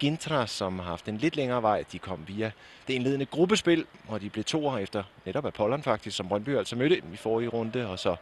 Gintra, som har haft en lidt længere vej. De kom via det indledende gruppespil, og de blev toer efter netop Apollon faktisk, som Brøndby altså mødte i forrige runde. Og så,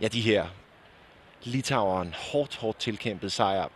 ja, de her Litaueren hårdt, hårdt tilkæmpet sejr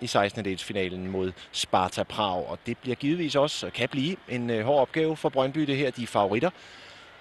i 16. delsfinalen mod Sparta Prag. Og det bliver givetvis også, kan blive en øh, hård opgave for Brøndby det her. De er favoritter,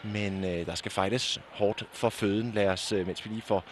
men øh, der skal fightes hårdt for føden. Lad os, øh, mens vi lige får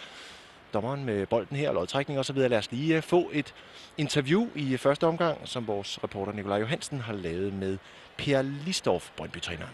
dommeren med bolden her, lodtrækning og så videre. Lad os lige uh, få et interview i første omgang, som vores reporter Nikolaj Johansen har lavet med Per Listorff, Brøndby-træneren.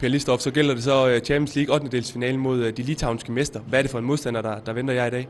Per Listorff, så gælder det så øh, Champions League 8. delsfinalen mod øh, de litauiske mester. Hvad er det for en modstander, der, der venter jer i dag?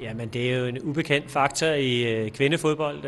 Jamen, det er jo en ubekendt faktor i kvindefodbold.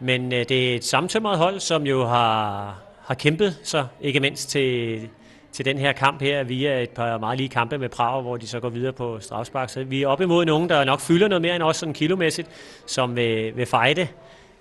Men det er et samtømret hold, som jo har, har kæmpet sig, ikke mindst til til den her kamp her via et par meget lige kampe med Prag, hvor de så går videre på strafspark. Så vi er op imod nogen, der nok fylder noget mere end os sådan kilomæssigt, som vil, vil fejde.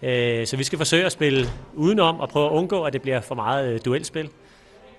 Øh, så vi skal forsøge at spille udenom og prøve at undgå, at det bliver for meget øh, duelspil.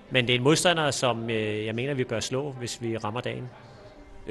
Men det er en modstander, som øh, jeg mener, vi bør slå, hvis vi rammer dagen.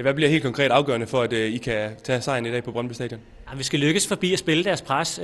Hvad bliver helt konkret afgørende for, at I kan tage sejren i dag på Brøndby Stadion? Vi skal lykkes forbi at spille deres pres.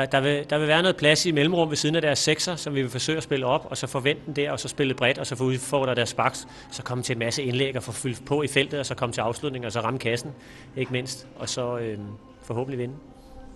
Der, der, vil, der vil være noget plads i mellemrum ved siden af deres sekser, som vi vil forsøge at spille op, og så forvente den der, og så spille bredt, og så få udfordret deres spaks, så komme til en masse indlæg og få fyldt på i feltet, og så komme til afslutning, og så ramme kassen, ikke mindst, og så øh, forhåbentlig vinde.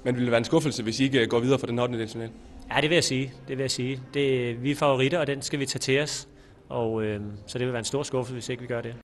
Men vil det være en skuffelse, hvis I ikke går videre for den 8. delsfinal? Ja, det vil jeg sige. Det vil jeg sige. Det, vi er favoritter, og den skal vi tage til os. Og, øh, så det vil være en stor skuffelse, hvis ikke vi gør det.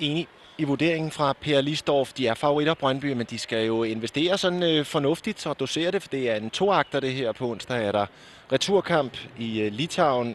Enig i vurderingen fra Per Listorf. De er favoritter Brøndby, men de skal jo investere sådan øh, fornuftigt og dosere det, for det er en toagter det her på onsdag. Er der returkamp i øh, Litauen.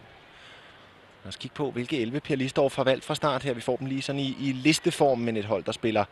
Lad os kigge på, hvilke 11 Per Listorf har valgt fra start her. Vi får dem lige sådan i, i listeform, men et hold, der spiller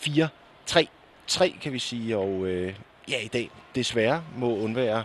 4-3-3, kan vi sige. Og øh, ja, i dag desværre må undvære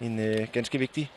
en øh, ganske vigtig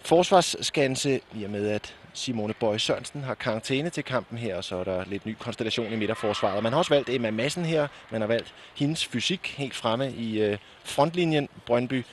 forsvarsskanse, i og med at Simone Bøje Sørensen har karantæne til kampen her, og så er der lidt ny konstellation i midterforsvaret. Man har også valgt Emma Madsen her. Man har valgt hendes fysik helt fremme i øh, frontlinjen. Brøndby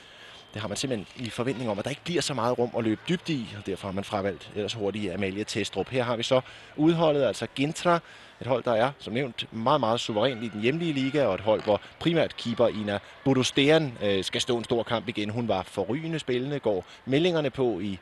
det har man simpelthen i forventning om, at der ikke bliver så meget rum at løbe dybt i, og derfor har man fravalgt ellers hurtigt Amalie Testrup. Her har vi så udholdet, altså Gintra, et hold, der er, som nævnt, meget, meget suveræn i den hjemlige liga, og et hold, hvor primært keeper Ina Budosteren øh, skal stå en stor kamp igen. Hun var forrygende spillende, går meldingerne på i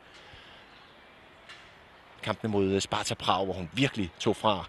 kampen mod øh, Sparta Prag, hvor hun virkelig tog fra.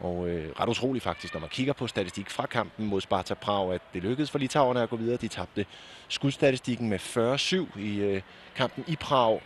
Og øh, ret utroligt faktisk, når man kigger på statistik fra kampen mod Sparta Prag, at det lykkedes for litauerne at gå videre. De tabte skudstatistikken med 40-7 i øh, kampen i Prag.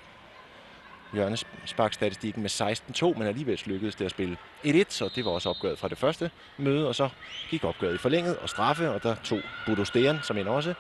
Hjørnesparkstatistikken med 16-2, men alligevel lykkedes det at spille 1-1, så det var også opgøret fra det første møde, og så gik opgøret i forlænget og straffe, og der tog Budo Steren, som end også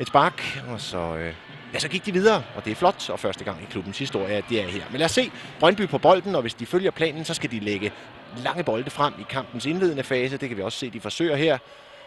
et spark, og så, øh, ja, så gik de videre, og det er flot, og første gang i klubbens historie, at det er her. Men lad os se Brøndby på bolden, og hvis de følger planen, så skal de lægge lange bolde frem i kampens indledende fase. Det kan vi også se, de forsøger her,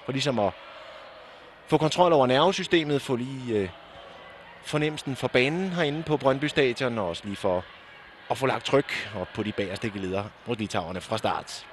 for ligesom at få kontrol over nervesystemet, få lige øh, fornemmelsen for banen herinde på Brøndby Stadion, og også lige for at få lagt tryk op på de bagerste glider mod litauerne fra start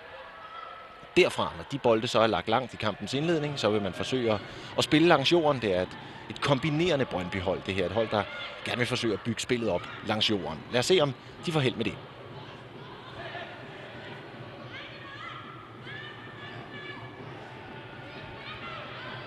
derfra, når de bolde så er lagt langt i kampens indledning, så vil man forsøge at spille langs jorden. Det er et, et kombinerende Brøndby-hold, det her. Et hold, der gerne vil forsøge at bygge spillet op langs jorden. Lad os se, om de får held med det.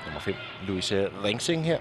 Nummer 5, Louise Ringsing her.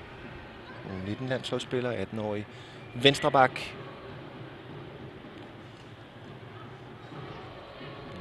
19 landsholdsspiller, 18-årig venstreback.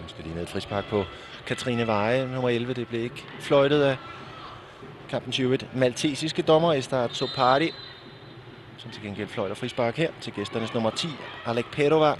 Nu skal de ned et frispark på Katrine Veje, nummer 11. Det blev ikke fløjtet af kampens 20 maltesiske dommer Esther Topardi, som til gengæld fløjter frispark her til gæsternes nummer 10, Alek Perova.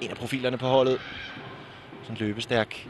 En af profilerne på holdet. Sådan løbestærk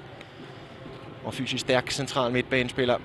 og fysisk stærk central midtbanespiller.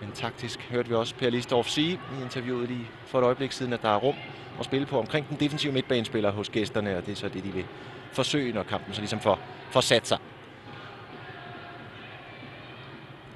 Men taktisk hørte vi også Per Listorff sige i interviewet lige for et øjeblik siden, at der er rum at spille på omkring den defensive midtbanespiller hos gæsterne, og det er så det, de vil forsøg, når kampen så ligesom får, får sat sig.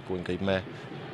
God indgrib med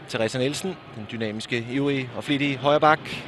Teresa Nielsen, den dynamiske, ivrige og flittige højreback.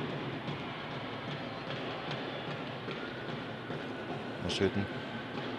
Og 17.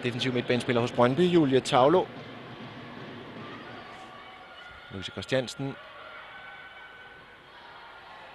Defensiv midtbanespiller hos Brøndby, Julia Tavlo. Louise Christiansen.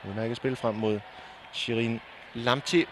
Udmærket spil frem mod Shirin Lamti.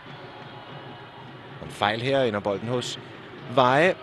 En fejl her, ender bolden hos veje.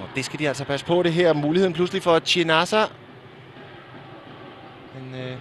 Og det skal de altså passe på det her. Muligheden pludselig for Chinasa. Men øh,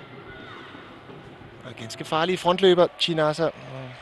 er ganske farlig frontløber. Chinasa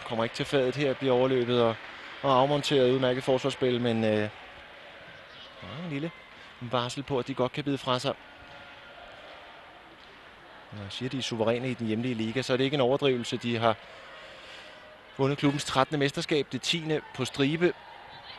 kommer ikke til fadet her, bliver overløbet og, og afmonteret udmærket forsvarsspil, men øh, en lille varsel på, at de godt kan bide fra sig. Når jeg siger, at de er suveræne i den hjemlige liga, så er det ikke en overdrivelse. De har vundet klubbens 13. mesterskab, det 10. på stribe.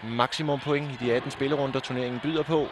Maksimum point i de 18 spillerunder, turneringen byder på.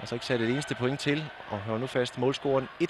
Altså ikke sat et eneste point til, og hør nu fast, målscoren 128-0.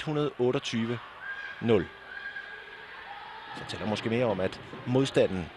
Så tæller måske mere om, at modstanden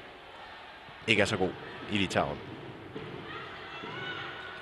ikke er så god i Litauen.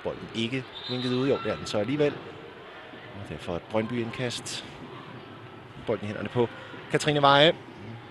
Bolden ikke vinket ud, jo det er den så alligevel. Og derfor et Brøndby indkast. Bolden i hænderne på Katrine Veje.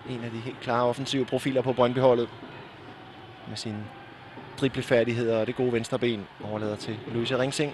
En af de helt klare offensive profiler på Brøndby-holdet. Med sine driblefærdigheder og det gode venstre ben overlader til Louise Ringsing.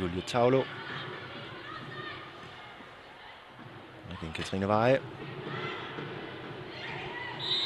Julie Tavlo. Og igen Katrine Veje.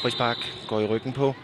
Frispark går i ryggen på.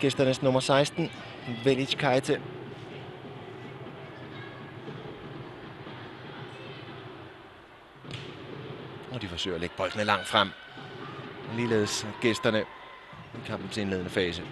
Gæsternes nummer 16, Velic Kajte. Og de forsøger at lægge boldene langt frem. Ligeledes gæsterne i kampens indledende fase.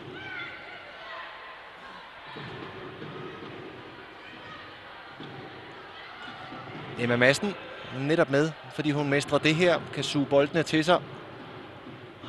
Emma Madsen netop med, fordi hun mestrer det her, kan suge boldene til sig.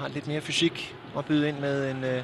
Har lidt mere fysik at byde ind med en øh,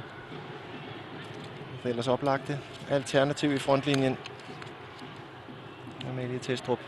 ellers oplagte alternativ i frontlinjen. Amalie Testrup.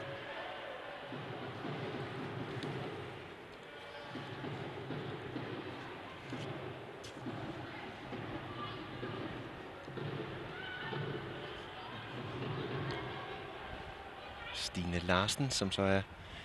Stine Larsen, som så er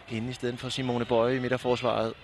inde i stedet for Simone Bøje i midterforsvaret.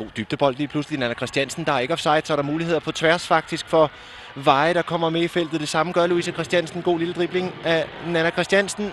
God dybdebold lige pludselig. Nana Christiansen, der er ikke offside, så er der muligheder på tværs faktisk for Veje, der kommer med i feltet. Det samme gør Louise Christiansen. God lille dribling af Nana Christiansen.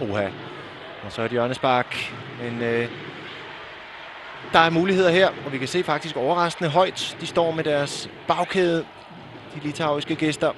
Oha. Og så er det hjørnespark. Men øh, der er muligheder her, og vi kan se faktisk overraskende højt. De står med deres bagkæde, de litauiske gæster.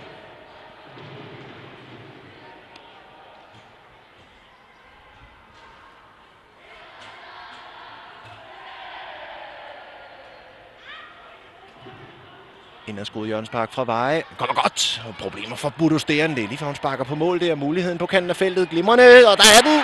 Inderskruet Jørgens Park fra Veje. Kommer godt. Og problemer for Budo Steren. Det er lige for, hun sparker på mål der. Muligheden på kanten af feltet. Glimrende. Og der er den.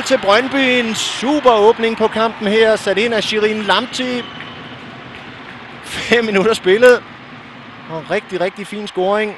1-0 til Brøndby. En super åbning på kampen her. Sat ind af Shirin Lamti. 5 minutter spillet. Og rigtig, rigtig fin scoring.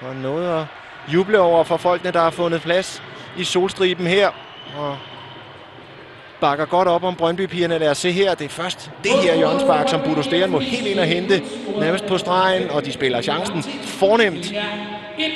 Og noget at juble over for folkene, der har fundet plads i solstriben her. Og bakker godt op om Brøndby-pigerne. Lad os se her. Det er først det her hjørnspark, som Budo Steren må helt ind og hente. Nærmest på stregen, og de spiller chancen fornemt.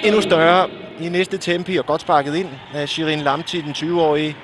Endnu større i næste tempi, og godt sparket ind af Shirin Lamti, den 20-årige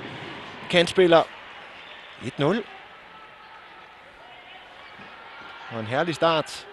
kantspiller. 1-0. Og en herlig start.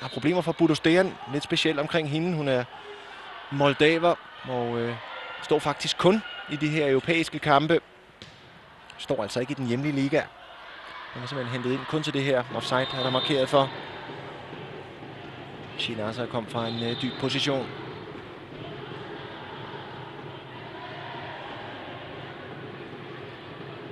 Der er problemer for Budo Steren. Lidt specielt omkring hende. Hun er moldaver, og øh, står faktisk kun i de her europæiske kampe. Står altså ikke i den hjemlige liga. Han er simpelthen hentet ind kun til det her. Offside er der markeret for. Shinasa kom fra en øh, dyb position.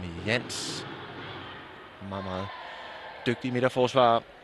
Med Jans dygtige midterforsvarer. midterforsvar.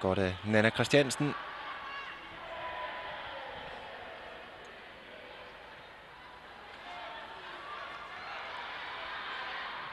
Godt af Nana Christiansen.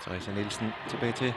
Therese Nielsen tilbage til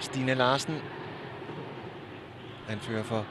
Stine Larsen. Anfører for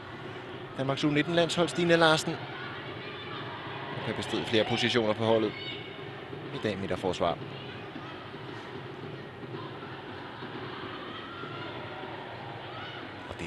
Danmarks U19-landshold, Stine Larsen. Hun kan bestride flere positioner på holdet. I dag midterforsvar.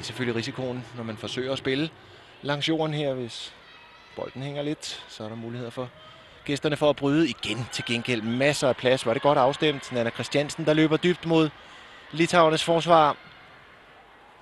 Er selvfølgelig risikoen, når man forsøger at spille langs jorden her. Hvis bolden hænger lidt, så er der muligheder for gæsterne for at bryde igen til gengæld. Masser af plads. Var det godt afstemt. Nana Christiansen, der løber dybt mod Litauernes forsvar.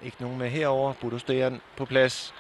Ikke nogen med herover. Budosteren på plads.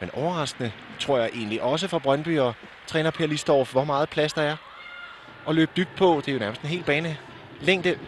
Men overraskende tror jeg egentlig også for Brøndby og træner Per Listorff, hvor meget plads der er at løbe dybt på. Det er jo nærmest en hel bane længde.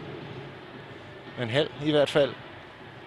En halv i hvert fald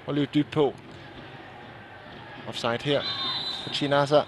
at løbe dybt på. Offside her på Chinasa.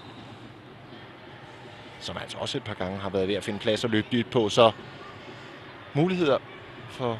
Som altså også et par gange har været ved at finde plads og løbe dybt på. Så muligheder for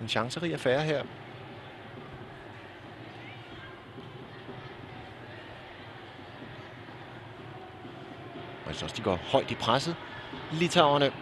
en chancerig affære her. Og så også de går højt i presset. Litauerne.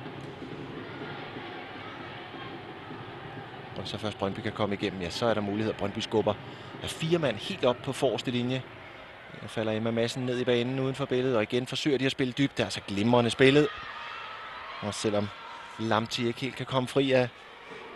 Og så først Brøndby kan komme igennem, ja, så er der mulighed. Brøndby skubber af fire mand helt op på forreste linje. Der falder Emma Madsen ned i banen uden for billedet, og igen forsøger de at spille dybt. Det er altså glimrende spillet. Og selvom Lamti ikke helt kan komme fri af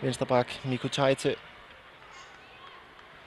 venstrebak Mikko Taite. Det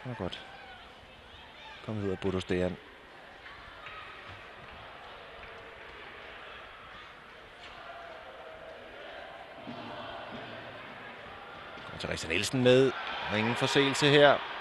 var godt. Kom ud af Budosteren. Og Therese Nielsen med. Og ingen forseelse her.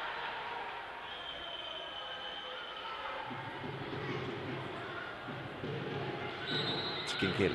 Gengæld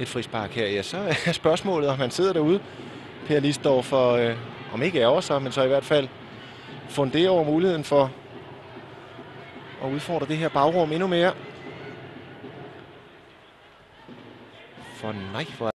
et frispark her. Ja, så er spørgsmålet, om han sidder derude. Per Lisdorf for, øh, om ikke ærger sig, men så i hvert fald fundere over muligheden for at udfordre det her bagrum endnu mere. For nej, hvor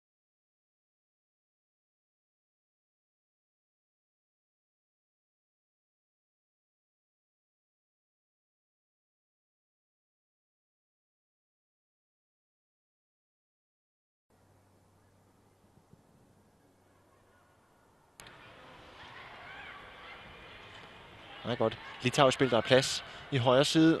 Nej, godt. Litauis spil, der er plads i højre side.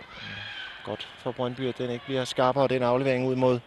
Godt for Brøndby, at den ikke bliver skarpere, den aflevering ud mod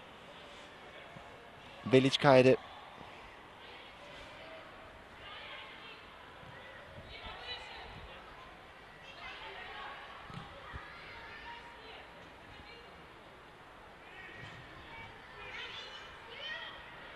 Velickaide.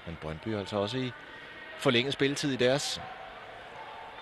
Men Brøndby er altså også i forlænget spilletid i deres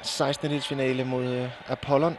16. finale mod øh, Apollon.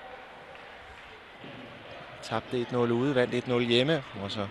Tabte 1-0 ude, vandt 1-0 hjemme. Og så,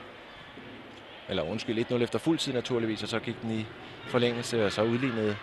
eller undskyld, 1-0 efter fuld tid naturligvis, og så gik den i forlængelse, og så udlignede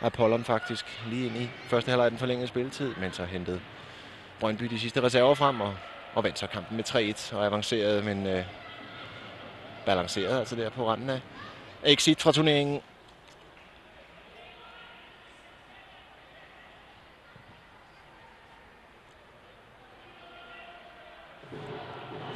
Apollon faktisk lige ind i første halvleg den forlængede spilletid, men så hentede Brøndby de sidste reserver frem og, og vandt så kampen med 3-1 og avancerede, men øh, balancerede altså der på randen af exit fra turneringen.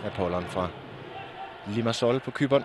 Apollon fra Limassol på Kyberen.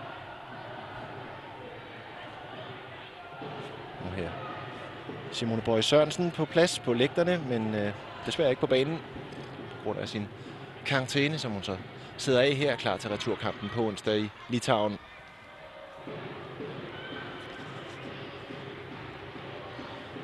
Nu her Simone Bøje Sørensen på plads på lægterne, men øh, desværre ikke på banen. På grund af sin karantæne, som hun så sidder af her, klar til returkampen på onsdag i Litauen.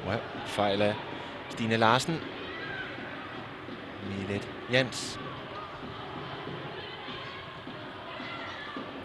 Wow, fejl af Stine Larsen. Milet Jans.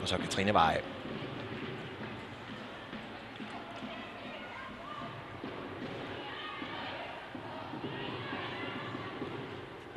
Og så Katrine Veje.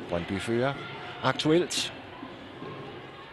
Brøndby fører aktuelt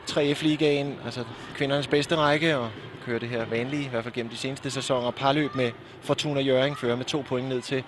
3F-ligaen, altså kvindernes bedste række, og kører det her vanlige, i hvert fald gennem de seneste sæsoner, parløb med Fortuna Jøring, fører med to point ned til,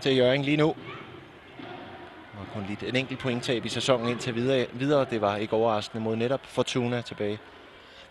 til Jøring lige nu. Og kun lidt en enkelt pointtab i sæsonen indtil videre, videre. Det var ikke overraskende mod netop Fortuna tilbage.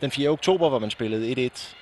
Den 4. oktober, hvor man spillede 1-1.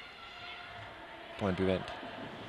Brøndby vandt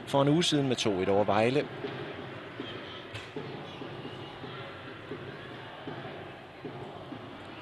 for en uge siden med 2-1 over Vejle.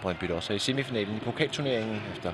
Brøndby også er i semifinalen i pokalturneringen efter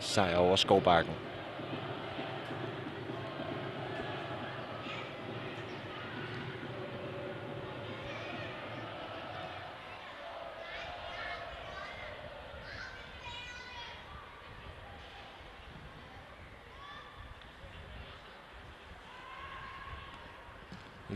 sejr over Skovbakken.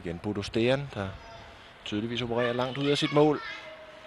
Igen Bodo Stean, der tydeligvis opererer langt ud af sit mål.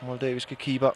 Moldaviske keeper.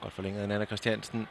Godt forlænget af Nana Christiansen.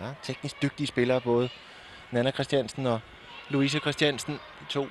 Ja, teknisk dygtige spillere, både Nana Christiansen og Louise Christiansen. De to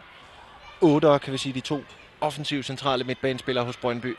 otter, kan vi sige, de to offensiv centrale midtbanespillere hos Brøndby.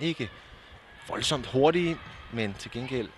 Ikke voldsomt hurtige, men til gengæld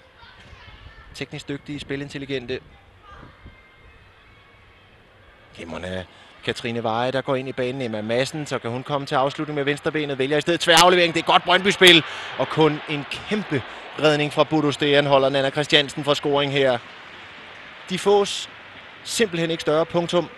teknisk dygtige, spilintelligente. Gemmerne Katrine Veje, der går ind i banen. Emma Madsen, så kan hun komme til afslutning med venstrebenet. Vælger i stedet tværaflevering. Det er godt Brøndby-spil. Og kun en kæmpe redning fra Budo Stean holder Nana Christiansen for scoring her. De fås simpelthen ikke større. Punktum.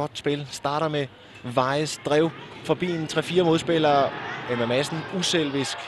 Godt spil. Starter med Vejes drev forbi en 3-4 modspillere. Emma Madsen uselvisk.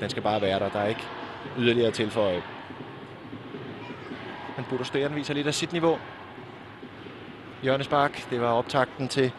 Den skal bare være der. Der er ikke yderligere tilføje. Men Budo Stern viser lidt af sit niveau. Jørgens Spark, det var optakten til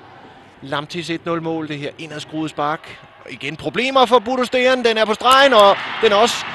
Lamtis 1-0-mål. Det her indadskruede spark. Og igen problemer for Budo Stern. Den er på stregen, og den er også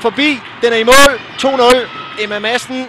forbi. Den er i mål. 2-0. Emma Madsen.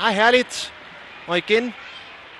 Ej, herligt. Og igen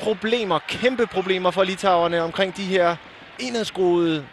problemer, kæmpe problemer for litauerne omkring de her indadskruede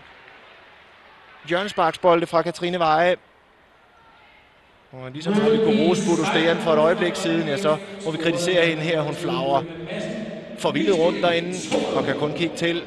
hjørnesparksbolde fra Katrine Veje. Og ligesom når vi kunne rose Bodo for et øjeblik siden, ja, så må vi kritisere hende her. Hun flager forvildet rundt derinde og kan kun kigge til.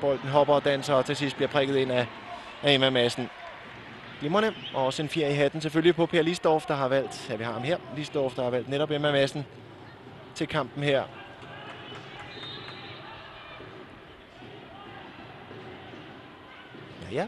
Bolden hopper og danser og til sidst bliver prikket ind af, af Emma Madsen. Glimmerne, Og også en fjer i hatten selvfølgelig på Per Listorf, der har valgt, ja vi har ham her, Listorf, der har valgt netop Emma Madsen til kampen her. Ja, ja.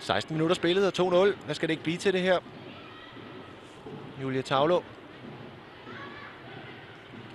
16 minutter spillet og 2-0. Hvad skal det ikke blive til det her? Julia Tavlo.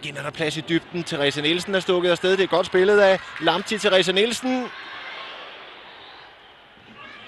Igen der plads i dybden. Therese Nielsen er stukket afsted. Det er godt spillet af Lamti Therese Nielsen.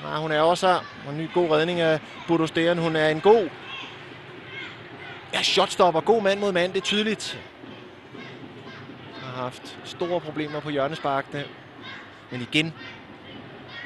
Nej, hun er også her. Og en ny god redning af Bodo Stern. Hun er en god ja, shotstopper. God mand mod mand. Det er tydeligt. Har haft store problemer på hjørnesparkene. Men igen,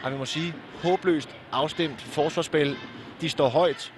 har vi må sige, håbløst afstemt forsvarsspil. De står højt,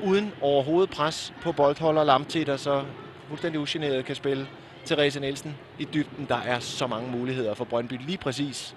uden overhovedet pres på boldholder Lamti, der så fuldstændig ugeneret kan spille Therese Nielsen i dybden. Der er så mange muligheder for Brøndby lige præcis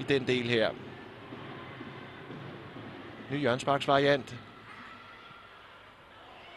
i den del her. Ny Jørgens variant.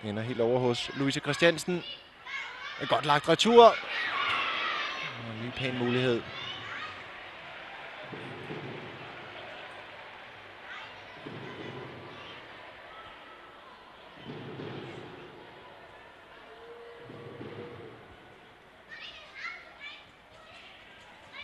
Ender helt over hos Louise Christiansen. En godt lagt retur. Og en ny pæn mulighed.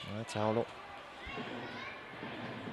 Og Tavlo,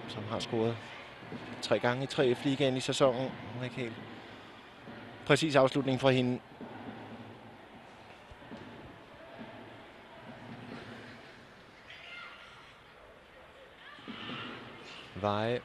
som har scoret tre gange i 3F Ligaen i sæsonen. Hun er ikke helt præcis afslutning fra hende. Veje.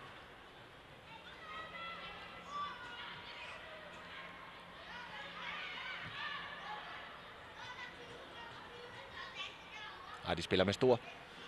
Ej, de spiller med stor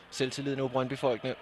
selvtillid nu, Brøndby-folkene.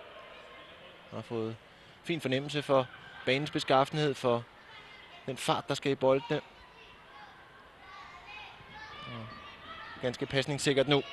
Har fået fin fornemmelse for banens beskaffenhed, for den fart, der skal i boldene. Ganske pasningssikkert nu.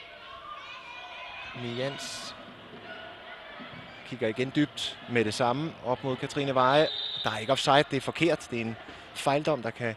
Mians kigger igen dybt med det samme op mod Katrine Veje. Der er ikke offside, det er forkert. Det er en fejldom, der kan,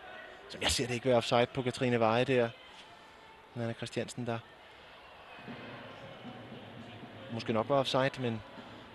som jeg ser det ikke være offside på Katrine Veje der. Nana Christiansen, der måske nok var offside, men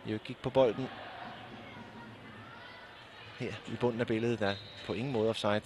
jo gik på bolden. Her i bunden af billedet, der er på ingen måde offside.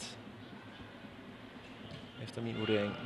Efter min vurdering.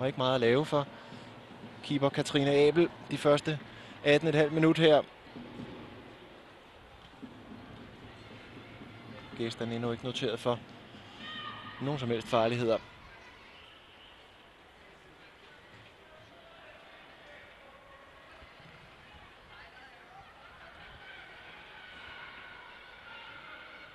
Og ikke meget at lave for keeper Katrine Abel de første 18,5 minut her. Gæsterne endnu ikke noteret for nogen som helst farligheder.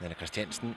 Anna Christiansen,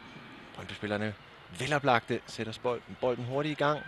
Brøndby-spillerne veloplagte, sætter bolden, bolden hurtigt i gang,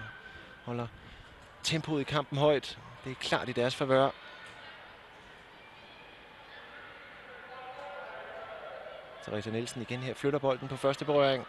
holder tempoet i kampen højt. Det er klart i deres favør. Therese Nielsen igen her flytter bolden på første berøring.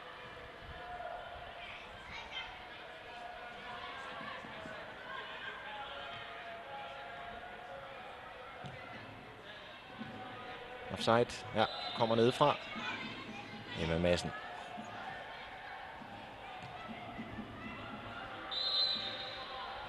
Offside, ja, kommer nedefra. Emma Madsen.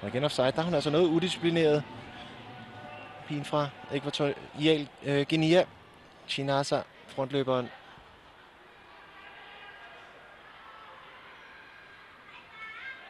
Og igen offside, der er hun altså noget udisciplineret. Pigen fra Ekvatorial øh, Guinea. Chinasa, frontløberen.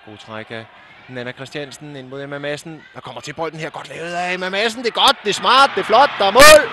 God træk af Nana Christiansen ind mod Emma Madsen. Der kommer til bolden her. Godt lavet af Emma Madsen. Det er godt, det er smart, det er flot, der er mål.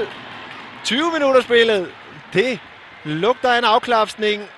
3-0. 20 minutter spillet. Det lugter en afklapsning.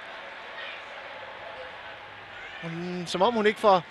Mm, som om hun ikke får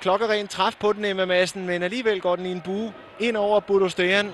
klokkeren træf på den, Emma Madsen, men alligevel går den i en bue ind over Budo Stean.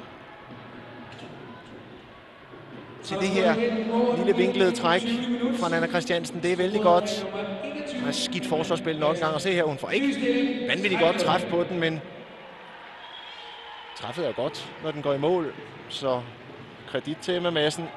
Til det her lille vinklede træk fra Nana Christiansen. Det er vældig godt. Hun har skidt forsvarsspil nok gang. Og se her, hun får ikke vanvittigt godt træf på den, men træffet er godt, når den går i mål. Så kredit til Emma Madsen.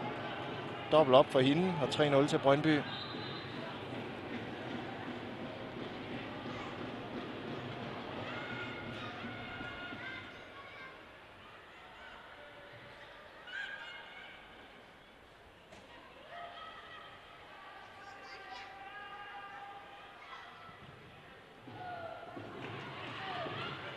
Dobbelt op for hende og 3-0 til Brøndby.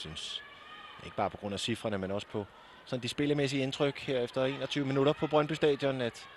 Synes, ikke bare på grund af cifrene, men også på sådan de spillemæssige indtryk her efter 21 minutter på Brøndby Stadion, at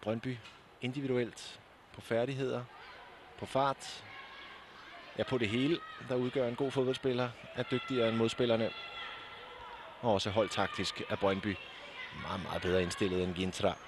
Brøndby individuelt på færdigheder, på fart, ja på det hele, der udgør en god fodboldspiller, er dygtigere end modspillerne. Og også holdtaktisk er Brøndby meget, meget bedre indstillet end Gintra,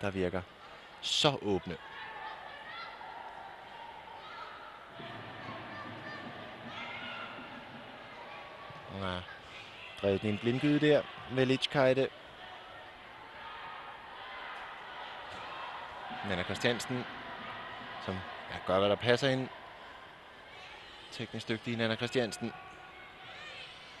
der virker så åbne. Ja, reddet en blindgyde der med Lichkajde. Nana Christiansen, som ja, gør, hvad der passer ind. Teknisk dygtig Nana Christiansen.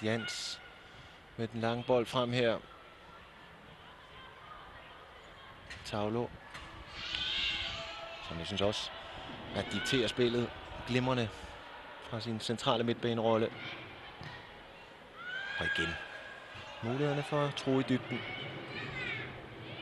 Milad Jans med den lange bold frem her. Tavlo, som jeg synes også at diktere spillet glimrende fra sin centrale midtbanerolle. Og igen mulighederne for at tro i dybden.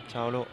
Tavlo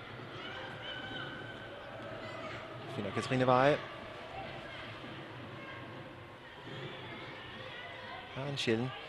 finder Katrine Veje. Har en sjældent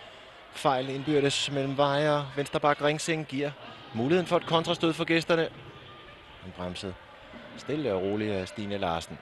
fejl indbyrdes mellem Veje og Vensterbak Ringsing giver muligheden for et kontrastød for gæsterne. Han bremsede stille og roligt af Stine Larsen.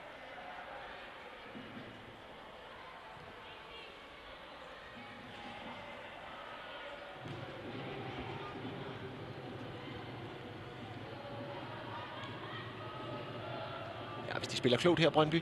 Ja, hvis de spiller klogt her, Brøndby.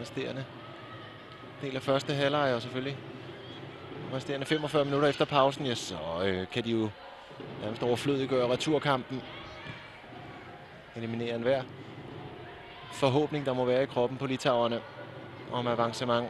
Resterende del af første halvleg, og selvfølgelig resterende 45 minutter efter pausen, ja, så øh, kan de jo nærmest overflødiggøre returkampen. Eliminere enhver forhåbning, der må være i kroppen på litauerne om avancement.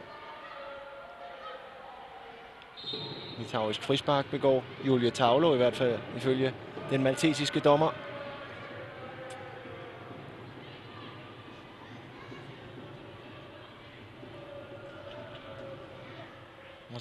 Litauisk frispark begår Julia Tavlo i hvert fald ifølge den maltesiske dommer.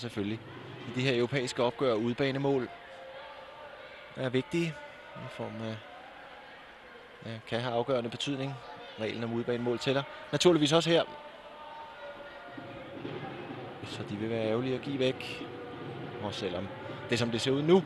Selvfølgelig i de her europæiske opgør udbanemål er vigtige i form af øh, ja, kan have afgørende betydning. Reglen om udbanemål tæller. Naturligvis også her. Så de vil være ærgerlige at give væk. Og selvom det som det ser ud nu,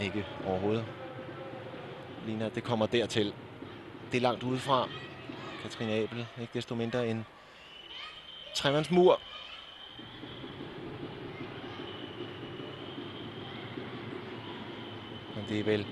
ikke overhovedet ligner, at det kommer dertil. Det er langt udefra. Katrine Abel, ikke desto mindre en tremandsmur. Det er vel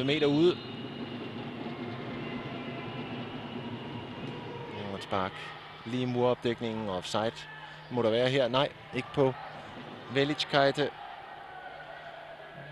30-32 meter ude. Og et spark lige i muropdækningen. Offside må der være her. Nej, ikke på Velickaite.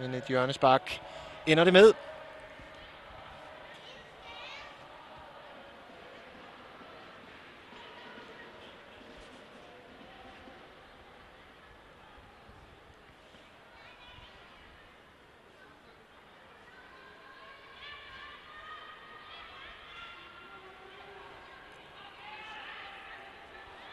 Men et hjørnespark ender det med.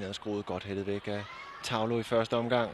Indad skruet godt hættet væk af Tavlo i første omgang.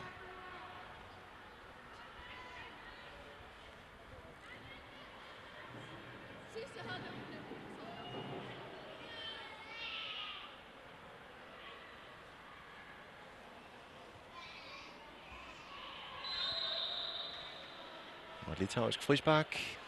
Og et litauisk frispark.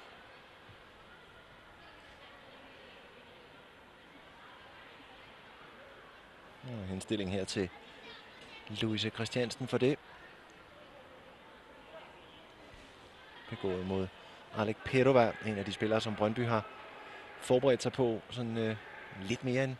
Og her til Louise Christiansen for det. Begået mod Alek Perova, en af de spillere, som Brøndby har forberedt sig på sådan øh, lidt mere end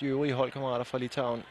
de øvrige holdkammerater fra Litauen.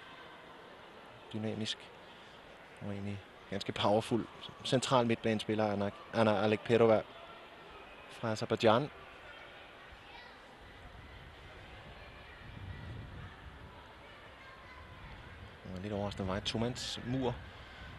Dynamisk og egentlig ganske powerful central midtbanespiller, Anna, Anna Alek Perova fra Azerbaijan. Og lidt overraskende. Tomands mur.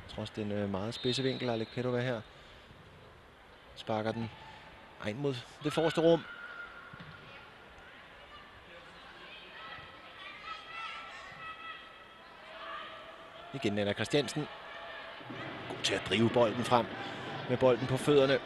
Trods den øh, meget spidse vinkel, Alec Petova her. Sparker den ind mod det forreste rum. Igen Nana Christiansen. God til at drive bolden frem med bolden på fødderne.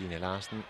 Stine Larsen,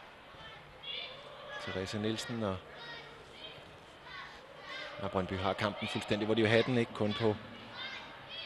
Therese Nielsen og og Brøndby har kampen fuldstændig, hvor de vil have den, ikke kun på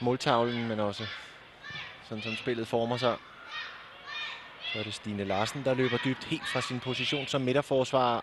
måltavlen, men også sådan som spillet former sig. Så er det Stine Larsen, der løber dybt helt fra sin position som midterforsvarer.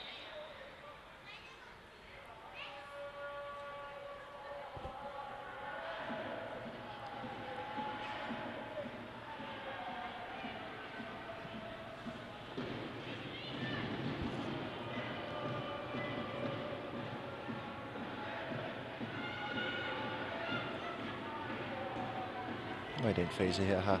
Og fase her har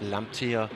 Lamptey og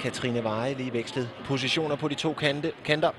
Katrine Veje lige vekslet positioner på de to kante, kanter.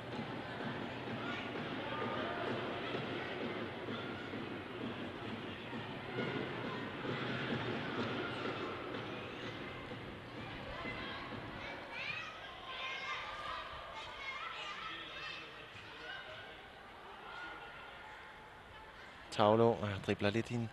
Tavlo og dribler lidt i en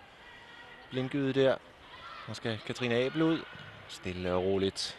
blindgyde der. Nu skal Katrine Abel ud. Stille og roligt.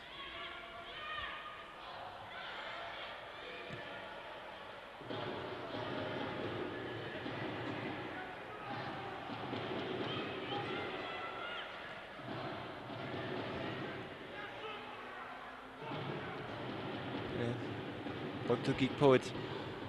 Rygtet gik på et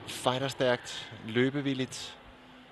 fighterstærkt, løbevilligt,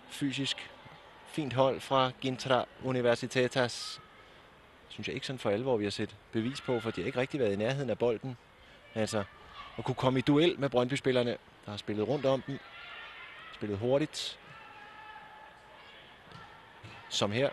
fysisk fint hold fra Gintra Universitetas. Synes jeg ikke sådan for alvor, vi har set bevis på, for de har ikke rigtig været i nærheden af bolden. Altså, at kunne komme i duel med Brøndby-spillerne, der har spillet rundt om dem. Spillet hurtigt. Som her.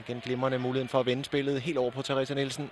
Igen glimrende muligheden for at vende spillet helt over på Theresa Nielsen.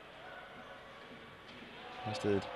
I stedet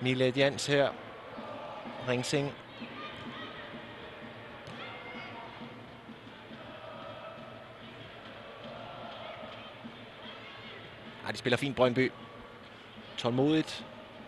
Milad Jans her. Ringsing Ej, de spiller fint Brøndby. Tålmodigt.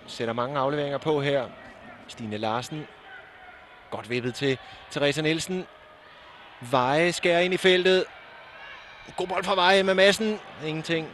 Sætter mange afleveringer på her. Stine Larsen. Godt vippet til Theresa Nielsen. Veje skærer ind i feltet. God bold fra Veje med massen. Ingenting.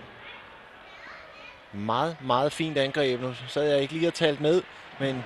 Meget, meget fint angreb. Nu sad jeg ikke lige og talt med, men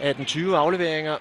18-20 afleveringer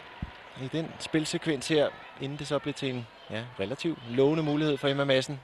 i den spilsekvens her, inden det så blev til en ja, relativt lovende mulighed for Emma Madsen.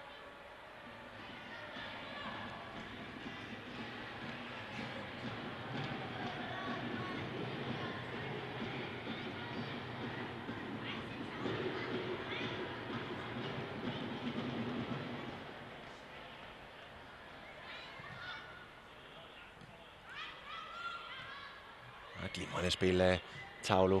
Og glimrende spil af Tavlo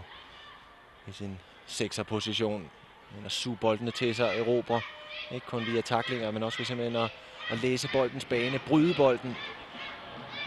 i sin sekserposition. Men at suge boldene til sig, erobre. Ikke kun via taklinger, men også ved simpelthen at, at læse boldens bane, bryde bolden.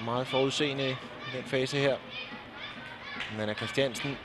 Meget forudseende i den fase her. Nana Christiansen,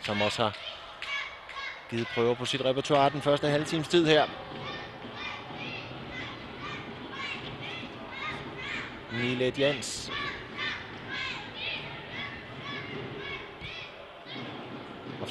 som også har givet prøver på sit repertoire den første halve times tid her. Milet Jans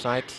Offside.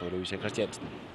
På Louise Christiansen.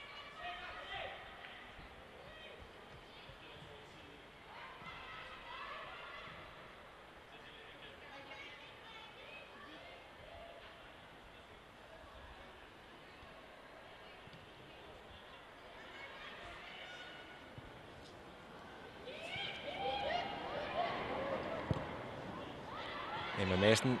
Emma Madsen,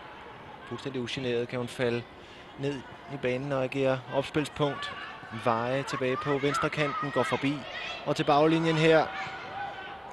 fuldstændig ugeneret, kan hun falde ned i banen og agere opspilspunkt. Veje tilbage på venstre kanten, går forbi og til baglinjen her.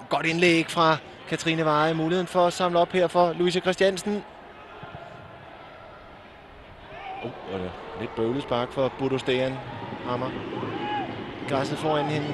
Godt indlæg fra Katrine Veje. Muligheden for at samle op her for Louise Christiansen. Oh, og lidt bøvlet spark for Budo Stean. Hammer. Græsset foran hende.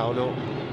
Tavlo. bare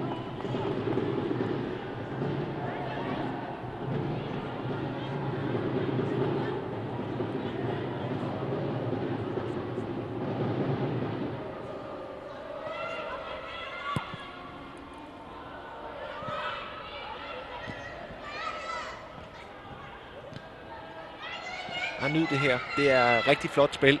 her. Det er rigtig flot spil.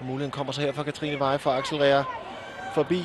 Og muligheden kommer så her fra Katrine Veje for at accelerere forbi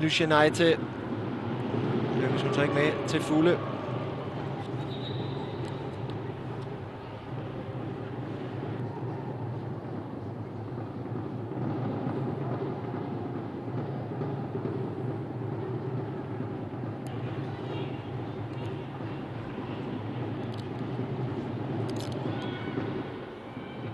Lysianite. Lykkes hun så ikke med til fulde.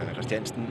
Anna Christiansen.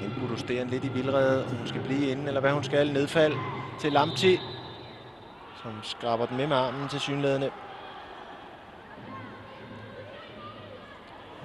Den protesterer lidt i vildrede. Hun skal blive inde, eller hvad hun skal. Nedfald til Lamti, som skraber den med med armen til synlædende.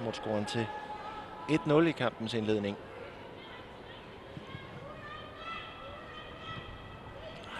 Målscoren til 1-0 i kampens indledning.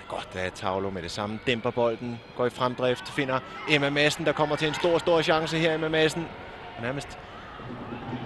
Godt, da Tavlo med det samme dæmper bolden, går i fremdrift, finder Emma Madsen, der kommer til en stor, stor chance her, Emma Madsen. Nærmest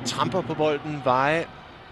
tramper på bolden. Veje.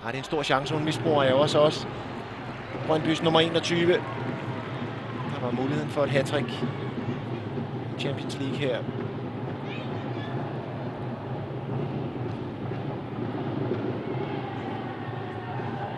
Ej, det er en stor chance, hun misbruger jeg også også. Brøndbys nummer 21. Der var muligheden for et hattrick i Champions League her.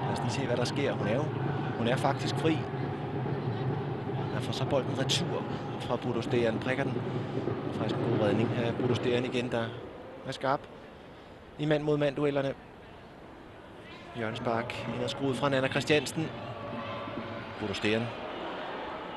Lad os lige se, hvad der sker. Hun er jo hun er faktisk fri. Der får så bolden retur fra Budo Stean. Prikker den. Faktisk en god redning af Budo Stean igen, der er skarp i mand mod mand duellerne. Jørgen Spark ind og skruet fra Nana Christiansen. Bodo Steren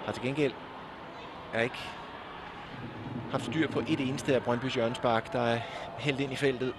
har til gengæld er ikke haft styr på et eneste af Brøndbys Jørgen der er hældt ind i feltet.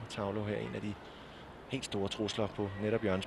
Og Tavlo her en af de helt store trusler på netop Jørgen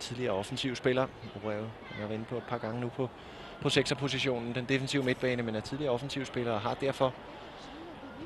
tidligere offensiv spiller. Opererer jeg har været inde på et par gange nu på, på sekserpositionen, den defensive midtbane, men er tidligere offensivspiller og har derfor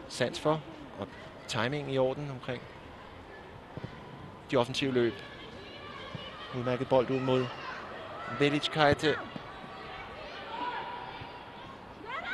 sans for og timing i orden omkring de offensive løb. Udmærket bold ud mod Velic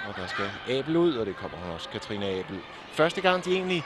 Og der skal Abel ud, og det kommer også Katrine Abel. Første gang de egentlig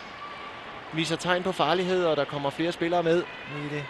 viser tegn på farlighed, og der kommer flere spillere med i det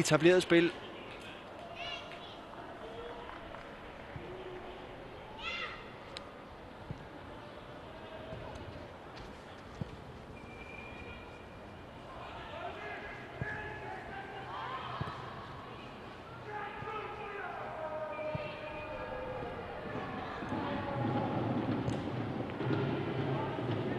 etablerede spil.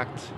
Veje på.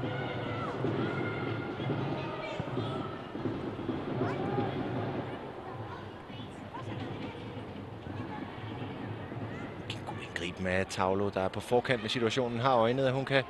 God indgriben Tavlo, der er på forkant med situationen, har øjnet, at hun kan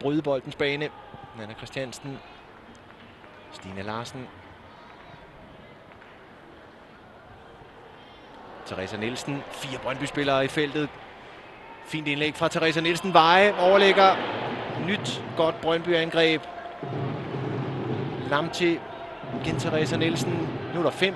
bryde boldens bane. Anna Christiansen. Stine Larsen. Teresa Nielsen. Fire Brøndby-spillere i feltet. Fint indlæg fra Teresa Nielsen. Veje overlægger. Nyt godt Brøndby-angreb. Lamti. Gentheresa Nielsen. Nu er der fem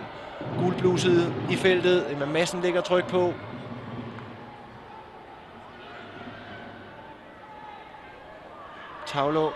gulblusede i feltet. Emma Madsen lægger tryk på. Tavlo.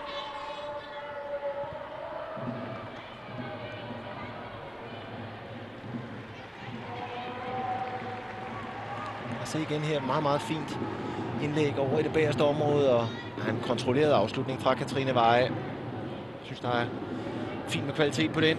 Og se igen her, meget, meget fint indlæg over i det bagerste område, og han kontrollerede afslutning fra Katrine Veje. Jeg synes, der er fint med kvalitet på den.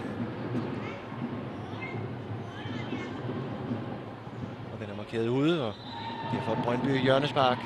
Og den er markeret ude, og derfor et Brøndby hjørnespark.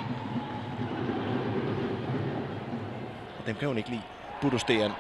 Og dem kan hun ikke lide. Budosteren.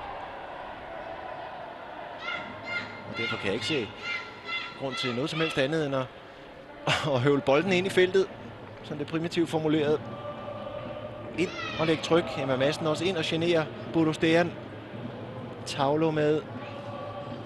Og derfor kan jeg ikke se grund til noget som helst andet end at, at høvle bolden ind i feltet sådan det primitivt formuleret. Ind og lægge tryk. Emma Madsen også ind og generer Bodo Stæren. Tavlo med.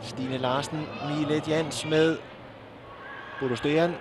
Stine Larsen. Milet Jans med. Bodo Stæren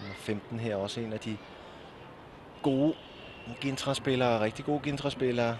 Nummer 15 her også en af de gode Gintra-spillere, rigtig gode Gintra-spillere.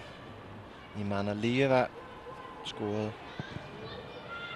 Imana Leva scorede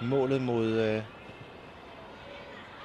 målet mod øh,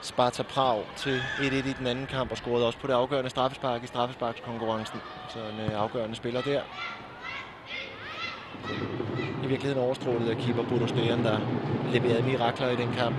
Sparta Prag til 1-1 i den anden kamp, og scorede også på det afgørende straffespark i straffesparkskonkurrencen. Så en øh, afgørende spiller der. I virkeligheden overstrålet af keeper Bodo Stegen, der leverede mirakler i den kamp.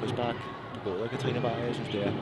Frispark begået af Katrine Beyer. Jeg synes, det er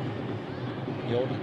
i orden.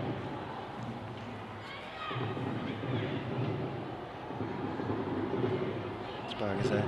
Sparkes af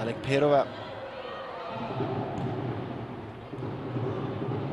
Alek Perova.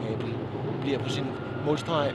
Abel bliver på sin målstreg.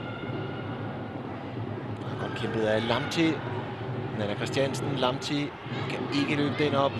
Har godt kæmpet af Lamti. Nana Christiansen. Lamti kan ikke løbe den op.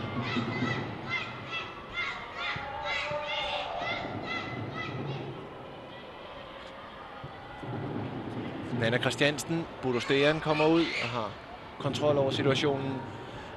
Nana Christiansen, Bodo Steren kommer ud og har kontrol over situationen.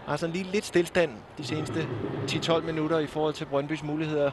Har sådan lige lidt stillstand de seneste 10-12 minutter i forhold til Brøndbys muligheder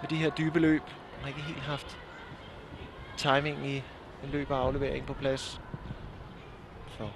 med de her dybe løb. Han har ikke helt haft timing i en løb og aflevering på plads. Så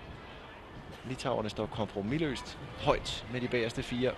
Litauerne står kompromilløst højt med de bagerste fire.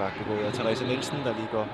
Frisbak begået af Therese Nielsen, der lige går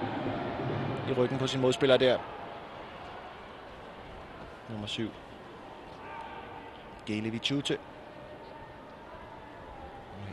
i ryggen på sin modspiller der. Nummer 7. Gele Vichute.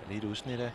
Lige lidt udsnit af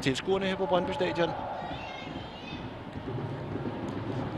tilskuerne her på Brøndby Stadion.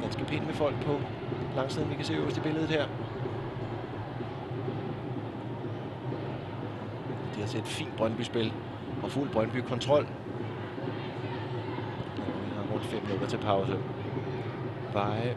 Ganske pænt med folk på langsiden, vi kan se øverst i billedet her. De har set fint Brøndby-spil og fuld Brøndby-kontrol. 5 minutter til pause. Veje,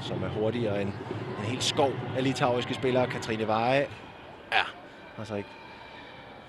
som er hurtigere end en helt skov af litauiske spillere. Katrine Veje, ja, altså ikke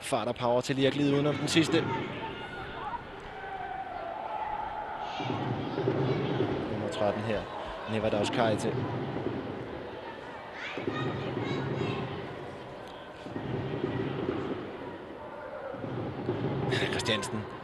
fart og power til lige at glide udenom den sidste. Nummer 13 her, Nevadaus Kajte. Christiansen.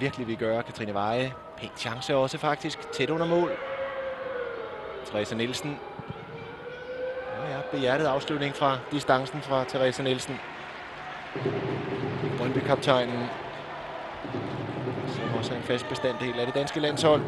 Virkelig vi gøre. Katrine Veje. Pæn chance også faktisk. Tæt under mål. Therese Nielsen. Ja, behjertet afslutning fra distancen fra Therese Nielsen. Brøndby-kaptajnen. Som også er en fast bestanddel af det danske landshold.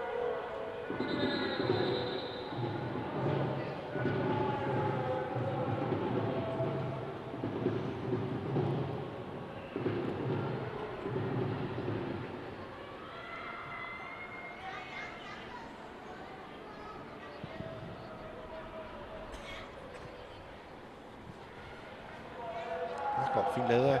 Godt fint lavet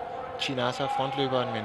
af Chinasa, frontløberen, men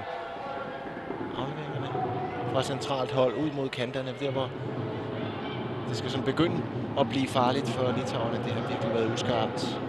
afleveringerne fra centralt hold ud mod kanterne, der hvor det skal sådan begynde at blive farligt for Litauerne. Det har virkelig været uskarpt.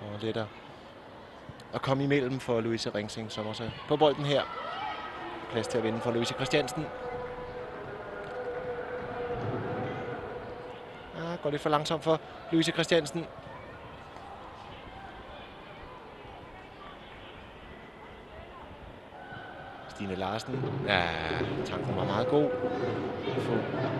Og let at, at komme imellem for Louise Ringsing, som også er på bolden her. Plads til at vinde for Louise Christiansen. Ja, går lidt for langsomt for Louise Christiansen. Stine Larsen. Ja, tanken var meget god. Få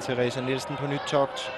Teresa Nielsen på nyt togt.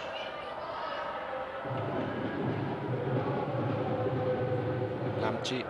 Lamchi.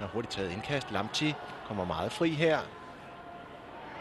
Har hurtigt taget indkast. Lamchi kommer meget fri her.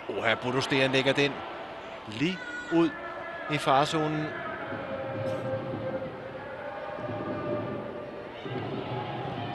Oha, Bodosteren lægger den lige ud i farzonen.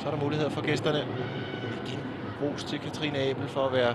Så er der muligheder for gæsterne. Igen ros til Katrine Abel for at være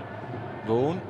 vågen.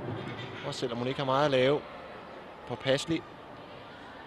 Og selvom hun ikke har meget at lave, påpasselig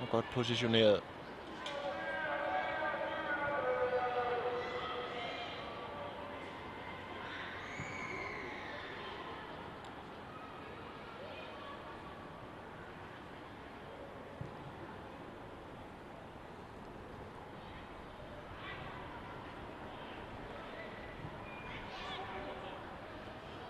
og godt positioneret.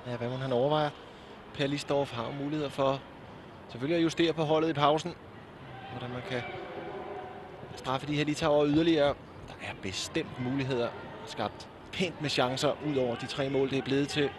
Ja, hvad må han overvejer? Per Lisdorf har jo muligheder for selvfølgelig at justere på holdet i pausen. Hvordan man kan straffe de her litauer yderligere. Der er bestemt muligheder skabt pænt med chancer ud over de tre mål, det er blevet til.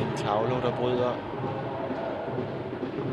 En Tavlo, der bryder.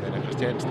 Nana Christiansen.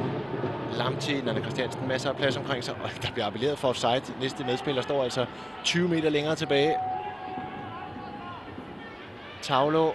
Lamti, Nana Christiansen, masser af plads omkring sig. Og der bliver appelleret for offside. Næste medspiller står altså 20 meter længere tilbage. Tavlo.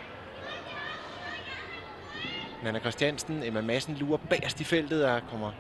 Nana Christiansen, Emma Madsen lurer bagerst i feltet og kommer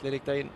slet ikke derind.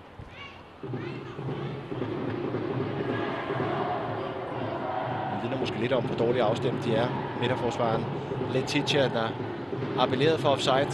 Det vidner måske lidt om, hvor dårligt afstemt de er. Midterforsvaren Letitia, der appellerede for offside.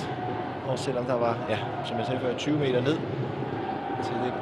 Og selvom der var, ja, som jeg sagde før, 20 meter ned til den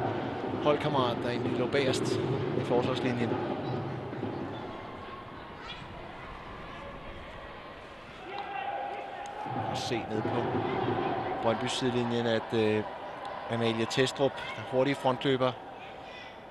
holdkammerat, der egentlig lå bagerst i forsvarslinjen. Og se ned på Brøndby sidelinjen, at øh, Amalie Testrup, den hurtige frontløber,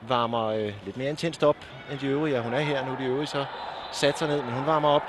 varmer øh, lidt mere intenst op end de øvrige. Ja, hun er her nu, de øvrige så sat sig ned, men hun varmer op.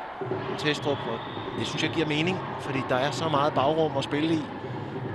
Testrup, og det synes jeg giver mening, fordi der er så meget bagrum at spille i.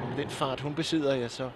Og med den fart, hun besidder, ja, så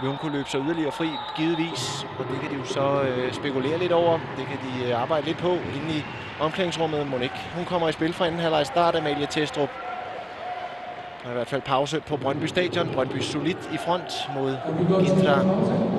vil hun kunne løbe sig yderligere fri, givetvis. Og det kan de jo så øh, spekulere lidt over. Det kan de øh, arbejde lidt på inde i omklædningsrummet. Monique, hun kommer i spil fra anden halvleg start, Amalie Testrup. Og i hvert fald pause på Brøndby Stadion. Brøndby solidt i front mod Gistra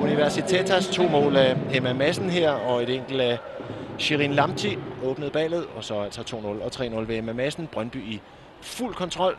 Universitetas. To mål af Emma Madsen her, og et enkelt af Shirin Lamti åbnede ballet, og så altså 2-0 og 3-0 ved Emma Madsen. Brøndby i fuld kontrol.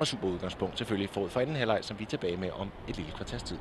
Og super udgangspunkt selvfølgelig forud for anden halvleg, som vi er tilbage med om et lille kvarters tid.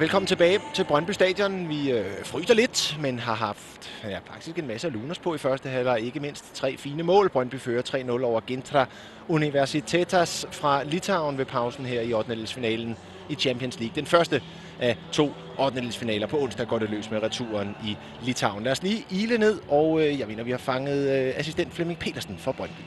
Velkommen tilbage til Brøndby Stadion. Vi øh, fryser lidt, men har haft ja, faktisk en masse luners på i første halvleg. Ikke mindst tre fine mål. Brøndby fører 3-0 over Gintra Universitetas fra Litauen ved pausen her i 8. finalen i Champions League. Den første af to 8. finaler på onsdag går det løs med returen i Litauen. Lad os lige ile ned, og øh, jeg mener, vi har fanget øh, assistent Flemming Petersen fra Brøndby.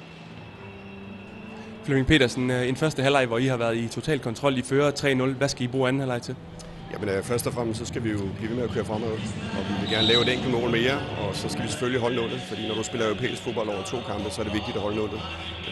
Flemming Petersen, øh, en første halvleg, hvor I har været i total kontrol. I fører 3-0. Hvad skal I bruge anden halvleg til? Jamen øh, først og fremmest så skal vi jo blive ved med at køre fremad, og vi vil gerne lave et enkelt mål mere, og så skal vi selvfølgelig holde nullet, fordi når du spiller europæisk fodbold over to kampe, så er det vigtigt at holde nullet,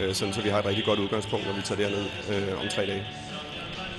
øh, sådan så vi har et rigtig godt udgangspunkt, når vi tager derned øh, om tre dage.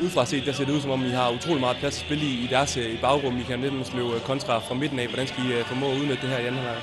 Udefra set, der ser det ud som om, I har utrolig meget plads at spille i, i deres i bagrum. I kan næsten slå kontra fra midten af. Hvordan skal I formå at udnytte det her i anden halvleg?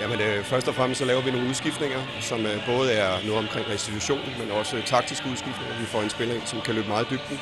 Jamen, øh, først og fremmest så laver vi nogle udskiftninger, som øh, både er noget omkring restitution, men også taktiske udskiftninger. Vi får en spiller ind, som kan løbe meget dybden.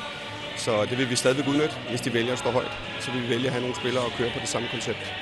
Så det vil vi stadigvæk udnytte, hvis de vælger at stå højt. Så vil vi vælge at have nogle spillere og køre på det samme koncept.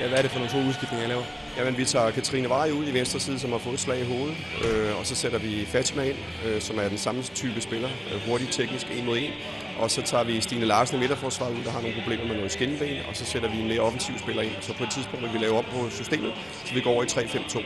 Ja, hvad er det for nogle to udskiftninger, jeg laver? Jamen, vi tager Katrine Vej ud i venstre side, som har fået slag i hovedet. Øh, og så sætter vi Fatima ind, øh, som er den samme type spiller. Øh, hurtigt teknisk, en mod en. Og så tager vi Stine Larsen i midterforsvaret ud, der har nogle problemer med noget skinben. Og så sætter vi en mere offensiv spiller ind. Så på et tidspunkt vil vi lave op på systemet, så vi går over i 3-5-2.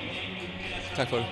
Tak for det.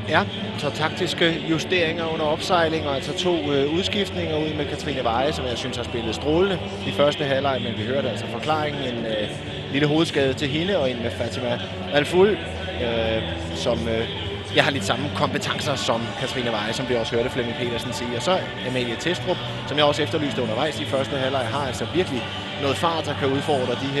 Ja, så taktiske justeringer under opsejling, og altså to øh, udskiftninger ud med Katrine Veje, som jeg synes har spillet strålende i første halvleg, men vi hørte altså forklaringen, en øh, lille hovedskade til hende, og en med Fatima Alful, øh, som øh, jeg har lidt samme kompetencer som Katrine Veje, som vi også hørte Flemming Petersen sige. Og så Amalie Testrup, som jeg også efterlyste undervejs i første halvleg, har altså virkelig noget fart, der kan udfordre de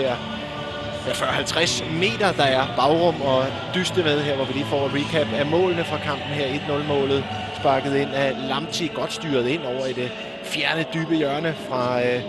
her ja, 40-50 meter, der er bagrum og dyste med her, hvor vi lige får et recap af målene fra kampen her. 1-0-målet sparket ind af Lamti, godt styret ind over i det fjerne dybe hjørne fra øh,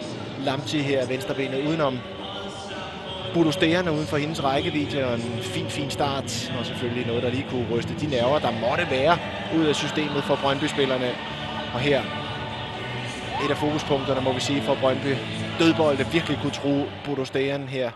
Lamti her, venstrebenet udenom Budostererne uden for hendes rækkevidde, og en fin, fin start, og selvfølgelig noget, der lige kunne ryste de nerver, der måtte være ud af systemet for Brøndby-spillerne. Og her et af fokuspunkterne, må vi sige, for Brøndby. Dødbolde virkelig kunne true Budosterende her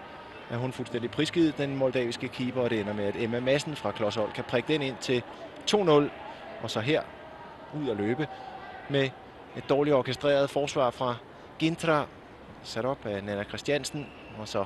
er hun fuldstændig prisgivet, den moldaviske keeper, og det ender med, at Emma Madsen fra Klodshold kan prikke den ind til 2-0, og så her ud at løbe med et dårligt orkestreret forsvar fra Gintra, sat op af Nana Christiansen, og så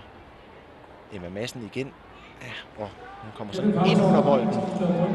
Emma Madsen igen. Ja, og hun kommer sådan ind under bolden.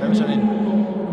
Der er sådan en,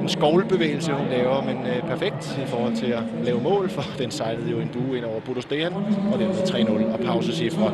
en skovlbevægelse, hun laver, men øh, perfekt i forhold til at lave mål, for den sejlede jo en due ind over Budosteren, og det er 3-0 og pausecifre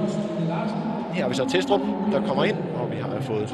her har vi så Testrup, der kommer ind, og vi har fået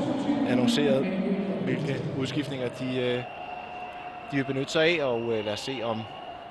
annonceret, hvilke udskiftninger de, øh, de vil benytte sig af, og øh, lad os se om,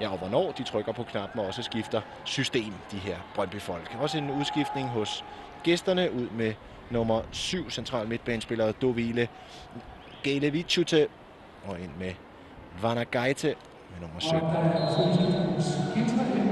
ja, og hvornår de trykker på knappen og også skifter system, de her Brøndby-folk. Også en udskiftning hos gæsterne ud med nummer 7 central midtbanespiller Dovile Galevicute og ind med Vanagaite med nummer 7.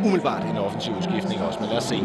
Umiddelbart en offensiv udskiftning også, men lad os se.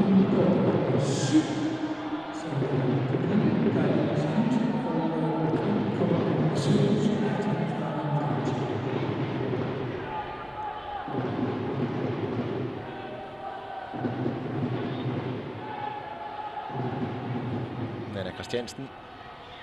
Nana Christiansen.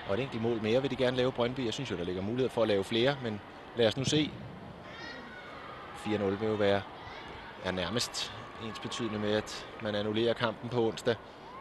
Og et enkelt mål mere vil de gerne lave Brøndby. Jeg synes jo, der ligger mulighed for at lave flere, men lad os nu se. 4-0 vil jo være er nærmest ens betydende med, at man annullerer kampen på onsdag.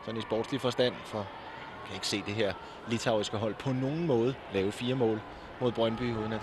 Sådan i sportslig forstand, for jeg kan ikke se det her litauiske hold på nogen måde lave fire mål mod Brøndby, uden at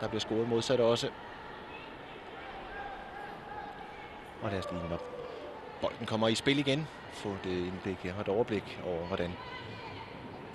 der bliver scoret modsat også. Og lad os lige når bolden kommer i spil igen, få det indblik, jeg har et overblik over, hvordan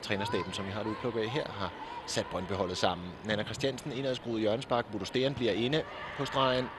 trænerstaben, som vi har et udpluk af her, har sat Brøndby-holdet sammen. Nana Christiansen indadskruet hjørnespark. Budo Steren bliver inde på stregen.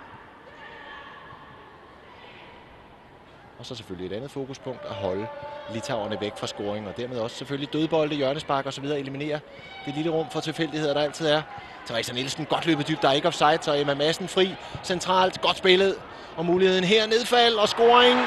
Og så selvfølgelig et andet fokuspunkt at holde litauerne væk fra scoring, og dermed også selvfølgelig dødbolde, hjørnespark og så videre eliminere det lille rum for tilfældigheder, der altid er. Theresa Nielsen, godt løbet dybt, der er ikke offside, så Emma Madsen fri, centralt, godt spillet, og muligheden her, nedfald og scoring.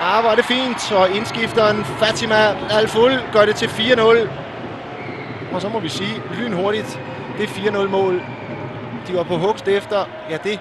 Ah, hvor er det fint, og indskifteren Fatima Alful gør det til 4-0. Og så må vi sige, lynhurtigt, det 4-0 mål. De var på hugst efter, ja det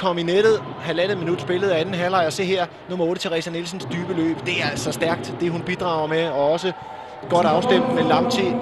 kom i nettet. Halvandet minut spillet af anden halvleg. Og se her, nummer 8, Theresa Nielsens dybe løb. Det er altså stærkt, det hun bidrager med. Og også godt afstemt med Lamti.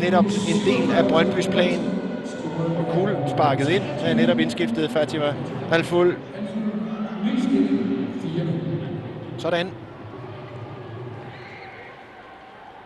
Netop en del af Brøndbys plan. Og Kul sparket ind er netop indskiftet Fatima Alful. Sådan.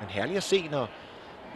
Men herlig at se, når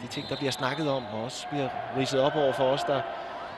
de ting, der bliver snakket om, og også bliver ridset op over for os, der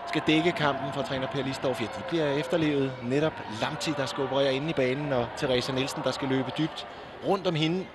skal dække kampen for træner Per Listorff. Ja, de bliver efterlevet. Netop Lamti, der skal operere inde i banen, og Teresa Nielsen, der skal løbe dybt rundt om hende.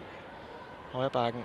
Højre bakken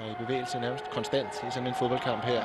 og i bevægelse nærmest konstant i sådan en fodboldkamp her.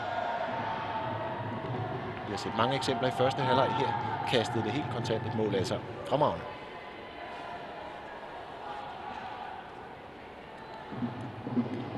Vi har set mange eksempler i første halvleg her. Kastede det helt kontant et mål af sig. Fremragende.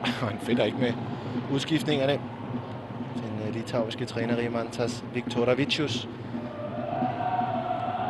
Og han fedter ikke med udskiftningerne. Litauiske træner Rimantas Viktoravicius,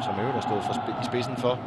som øvrigt har stået for sp i spidsen for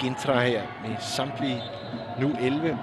Gintra her med samtlige nu 11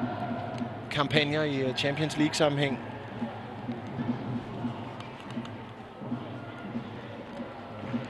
kampagner i øh, Champions League sammenhæng.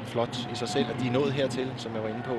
Flot i sig selv, at de er nået hertil, som jeg var inde på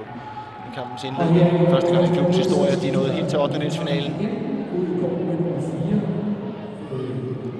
i kampens indledning. Første gang i klubbens historie, at de er nået helt til 8. finalen.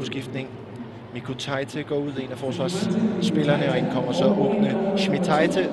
Udskiftning. Mikutaite går ud, en af forsvarsspillerne, og indkommer så åbne Schmidteite.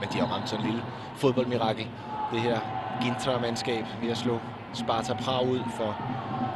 Men de har ramt sådan en lille fodboldmirakel. Det her Gintra-mandskab ved at slå Sparta Prag ud for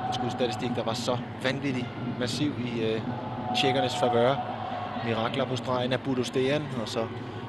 en skudstatistik, der var så vanvittig massiv i øh, tjekkernes favør. Mirakler på stregen af Budostean, og så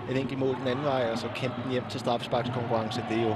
et enkelt mål den anden vej, og så kæmpe den hjem til straffesparkskonkurrence. Det er jo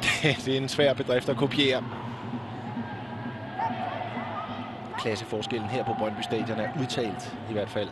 det, det er en svær bedrift at kopiere. Klasseforskellen her på Brøndby Stadion er udtalt i hvert fald.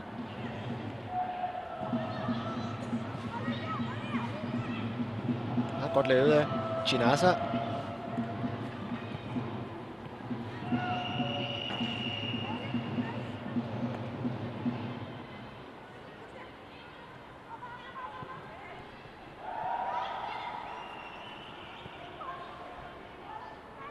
Har godt lavet af Chinasa.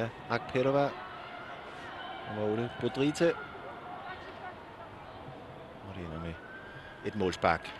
Ja, fint af Nummer 8, Bodrite. Og det ender med et målspark.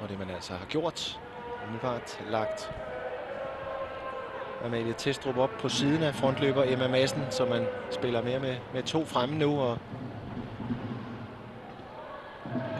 Og det man altså har gjort, umiddelbart lagt Amalie Testrup op på siden af frontløber Emma Madsen, så man spiller mere med, med to fremme nu, og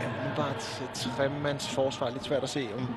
ja, umiddelbart et tremands forsvar. Lidt svært at se, om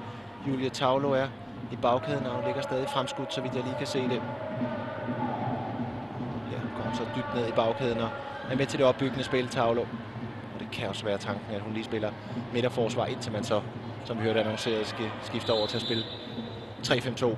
Julia Tavlo er i bagkæden, og hun ligger stadig fremskudt, så vidt jeg lige kan se det. Ja, går hun så dybt ned i bagkæden og er med til det opbyggende spil, Tavlo. Og det kan også være tanken, at hun lige spiller midterforsvar, indtil man så, som vi hørte annonceret, skal skifte over til at spille 3-5-2.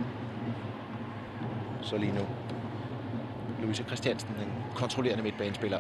Så lige nu Louise Christiansen, den kontrollerende midtbanespiller.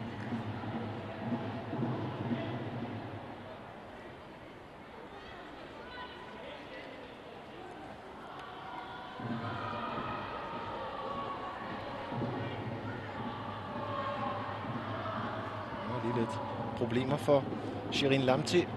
For Shirin Lamti.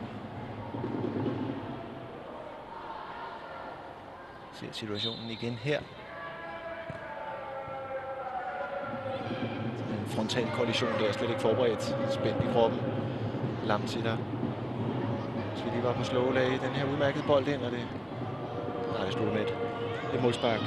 Ser situationen igen her. En frontal kollision der, slet ikke forberedt. Spændt i kroppen. Lamti der. Så vi lige var på slåelag den her udmærkede bold ind, og det... Nej, det slutter med et, et målspark.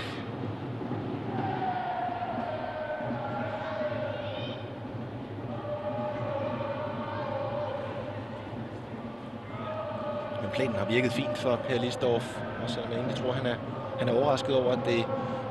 Planen har virket fint for Per Listorff, og selvom jeg egentlig tror, han er, han er overrasket over, at det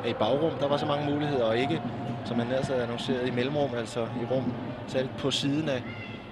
er i bagrum. Der var så mange muligheder, og ikke, som han ellers havde annonceret, i mellemrum, altså i rum, sat på siden af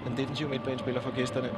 den defensive midtbanespiller for gæsterne.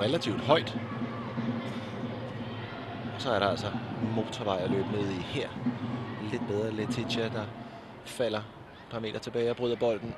relativt højt. Og så er der altså motorvej at løbe ned i her. Lidt bedre Letitia, der falder et par meter tilbage og bryder bolden.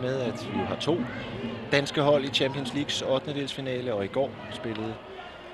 med, at vi har to danske hold i Champions Leagues 8. delsfinale, og i går spillede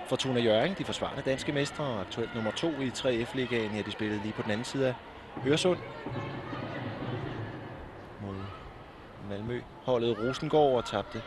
Fortuna Jørgen, de forsvarende danske mestre, og aktuelt nummer to i 3F-ligaen. Ja, de spillede lige på den anden side af Øresund mod Malmø. Holdet Rosengård og tabte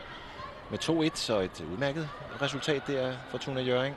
med 2-1, så et udmærket resultat der for Fortuna Jøring.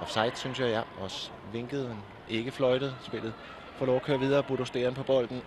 Offside, synes jeg, ja. Også vinket, men ikke fløjtet. Spillet får lov at køre videre. Budo på bolden.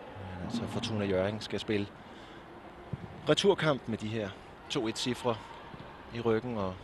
Men altså Fortuna Jøring skal spille returkamp med de her 2-1-cifre i ryggen og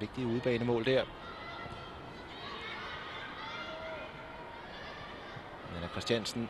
vigtige udebanemål der. Anna Christiansen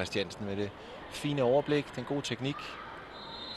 Christiansen med det fine overblik, den gode teknik.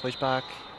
Frispark.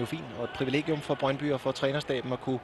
Jo fint, og et privilegium for Brøndby og for trænerstaben at kunne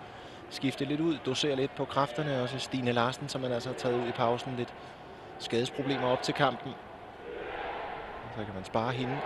skifte lidt ud, dosere lidt på kræfterne. Også Stine Larsen, som man altså har taget ud i pausen. Lidt skadesproblemer op til kampen. Så kan man spare hende.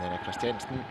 Nana Christiansen.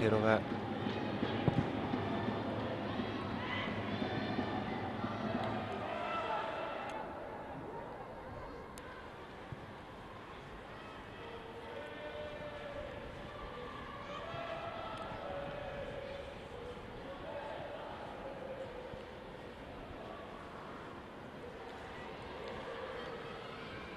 Perova.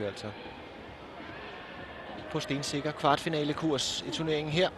Brøndby altså på stensikker kvartfinalekurs i turneringen her.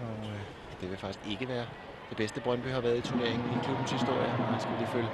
Og øh, det vil faktisk ikke være det bedste Brøndby har været i turneringen i klubbens historie. Her skal vi følge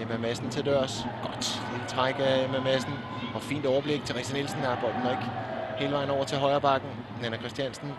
Emma Madsen til dørs. Godt lille træk af Emma Madsen. Og fint overblik. til Risse Nielsen har bolden nok hele vejen over til højre bakken. Nana Christiansen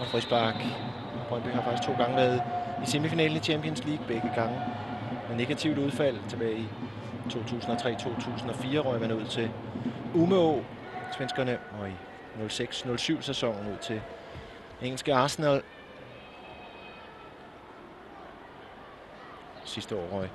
og frispark. Brøndby har faktisk to gange været i semifinalen i Champions League. Begge gange med negativt udfald tilbage i 2003-2004 røg man ud til Umeå, svenskerne, og i 06-07 sæsonen ud til engelske Arsenal. Sidste år røg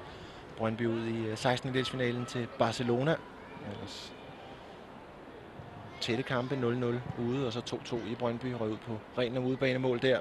Brøndby ud i øh, 16. delsfinalen til Barcelona. Ellers tætte kampe 0-0 ude, og så 2-2 i Brøndby røg ud på ren og udebanemål der.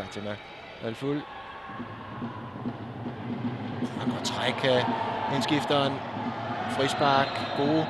Fatima Alfuld. Og godt træk af indskifteren. Frispark. Gode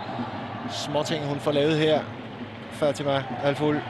småting, hun får lavet her. Fatima Alful.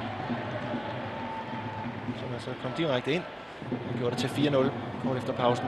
Som altså kom direkte ind. Og gjorde det til 4-0 kort efter pausen.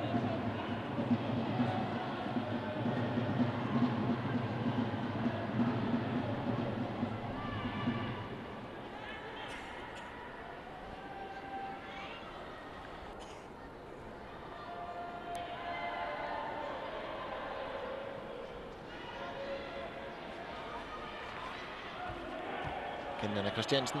Igen Anna Christiansen.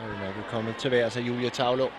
Og udmærket kommet til værs af Julia Tavlo. Og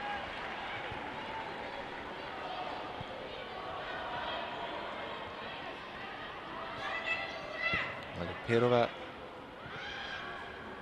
det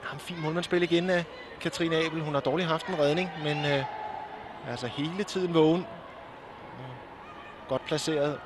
Har en fin målmandsspil igen af Katrine Abel. Hun har dårligt haft en redning, men øh, altså hele tiden vågen godt placeret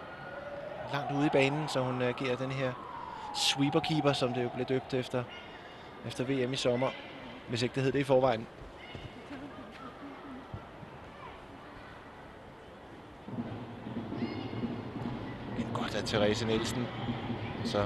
langt ude i banen, så hun øh, agerer den her sweeper-keeper, som det jo blev døbt efter, efter VM i sommer, hvis ikke det hed det i forvejen. Men godt af Therese Nielsen. Så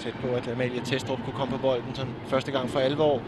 tæt på, at Amalie Testrup kunne komme på bolden sådan første gang for alvor.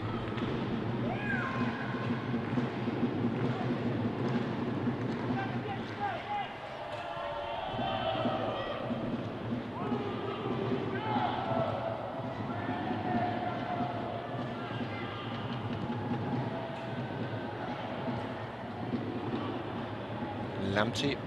Lamti.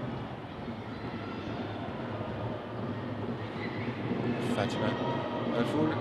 Fatima er fuld.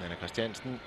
Nana Christiansen.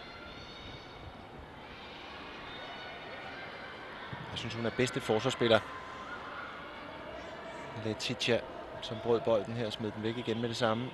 Jeg synes, hun er bedste forsvarsspiller. Letitia, som brød bolden her og smed den væk igen med det samme.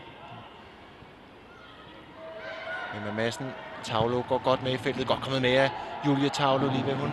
Emma Madsen. Tavlo går godt med i feltet. Godt kommet med af Julie Tavlo lige ved hun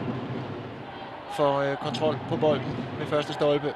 får øh, kontrol på bolden med første stolpe.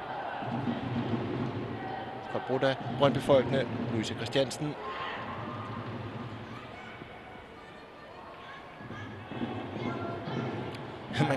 Godt Brøndby-folkene. Louise Christiansen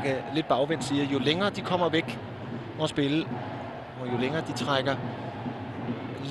kan lidt bagvendt sige, at jo længere de kommer væk og spille, og jo længere de trækker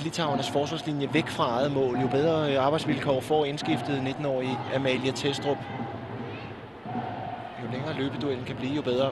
Litauernes forsvarslinje væk fra eget mål, jo bedre øh, arbejdsvilkår får indskiftet 19-årige Amalie Testrup. Jo længere løbeduellen kan blive, jo bedre.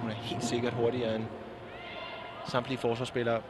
Hun er helt sikkert hurtigere end samtlige forsvarsspillere.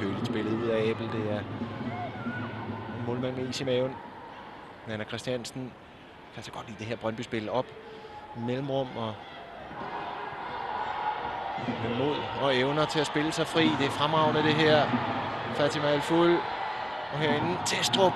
køligt spillet ud af Abel. Det er en målmand med is i maven. Nana Christiansen kan så godt lide det her Brøndby-spil op. Mellemrum og med mod og evner til at spille sig fri. Det er fremragende det her. Fatima Alful Og herinde Testrup.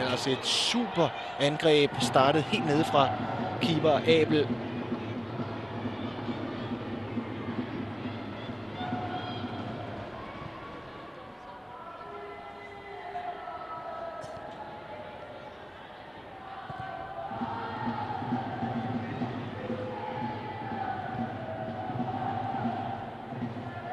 Ellers et super angreb. Startet helt nede fra keeper Abel.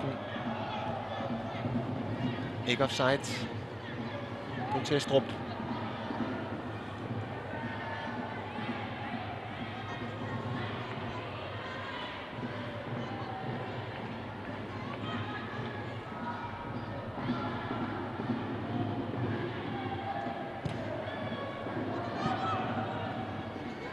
Emma Ikke offside på Testrup.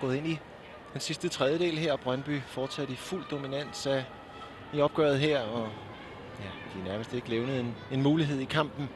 Gået ind i den sidste tredjedel her, Brøndby fortsat i fuld dominans af, i opgøret her, og ja, de er nærmest ikke levnet en, en mulighed i kampen.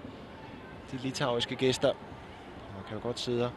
De litauiske gæster. Man kan jo godt sidde og-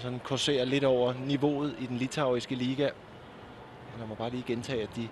sådan korsere lidt over niveauet i den litauiske liga. Og lad mig bare lige gentage, at de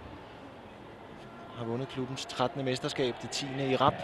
har vundet klubbens 13. mesterskab, det 10. i rap,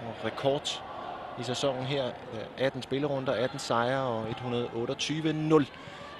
og rekord i sæsonen her. 18 spillerunder, 18 sejre og 128-0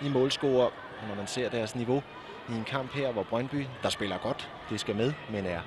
i målscorer, når man ser deres niveau i en kamp her, hvor Brøndby, der spiller godt, det skal med, men er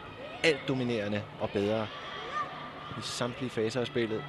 alt dominerende og bedre i samtlige faser af spillet.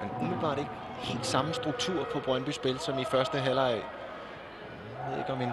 Men umiddelbart ikke helt samme struktur på Brøndby spil som i første halvleg. Jeg ved ikke om en,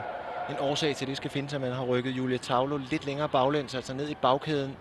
en årsag til det skal findes, at man har rykket Julia Tavlo lidt længere baglæns, altså ned i bagkæden.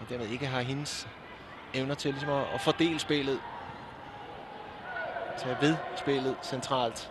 Og dermed ikke har hendes evner til ligesom at, at fordele spillet. Tage ved spillet centralt.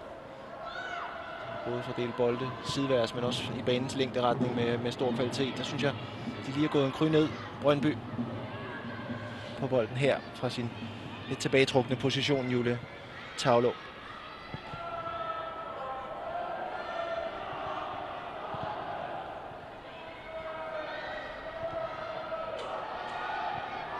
både fordele bolde sideværs, men også i banens længderetning med, med stor kvalitet. Der synes jeg, de lige er gået en kry ned. Brøndby på bolden her fra sin lidt tilbagetrukne position, Julie Tavlo.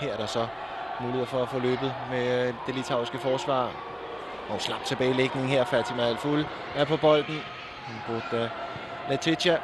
Her er der så mulighed for at få løbet med øh, det litauiske forsvar. Og slap tilbagelægning her. Fatima Alful er på bolden. Hun burde Letitia.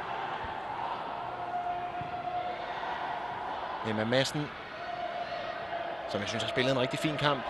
Emma Madsen, som jeg synes har spillet en rigtig fin kamp.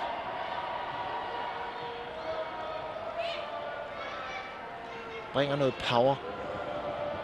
Bringer noget power.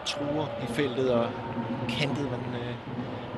Truer i feltet og kantet. Man øh,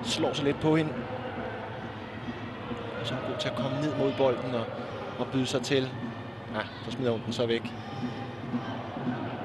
slår sig lidt på hende. Og så er hun god til at komme ned mod bolden og, og byde sig til. Ja, så smider hun den så væk.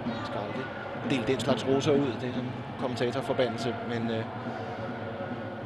Jeg skal aldrig dele den slags roser ud. Det er sådan en kommentatorforbandelse, men øh,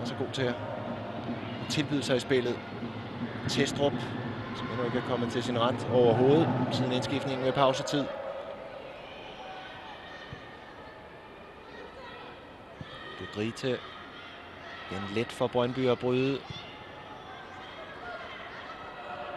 er så god til at tilbyde sig i spillet. Testrup, som endnu ikke er kommet til sin ret overhovedet siden indskiftningen med pausetid. Budrite. Igen let for Brøndby at bryde.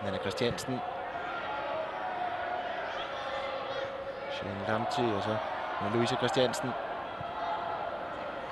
Nana Christiansen. Shane Lamti, og så Louise Christiansen.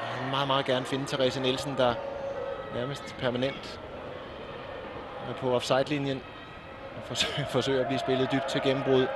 Jeg vil meget, meget gerne finde Therese Nielsen, der nærmest permanent på offside-linjen. Og forsøger, forsøger at blive spillet dybt til gennembrud.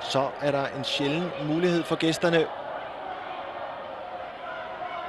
Så er der en sjælden mulighed for gæsterne.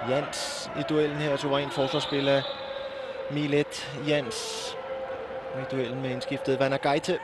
Jans i duellen her, suveræn forsvarsspiller Milet Jans. Og i duellen med indskiftet Vanna Geite.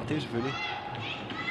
Og det er selvfølgelig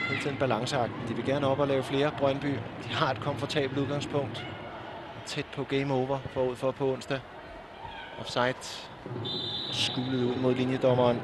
hele tiden balanceakt. De vil gerne op og lave flere Brøndby. De har et komfortabelt udgangspunkt. Tæt på game over forud for på onsdag. Offside. Skulet ud mod linjedommeren.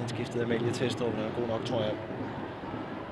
Indskiftet Amalie Testrup. Den er god nok, tror jeg.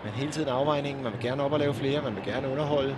Men hele tiden afvejningen. Man vil gerne op og lave flere. Man vil gerne underholde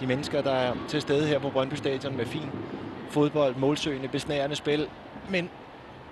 de mennesker, der er til stede her på Brøndby Stadion med fin fodbold, målsøgende, besnærende spil. Men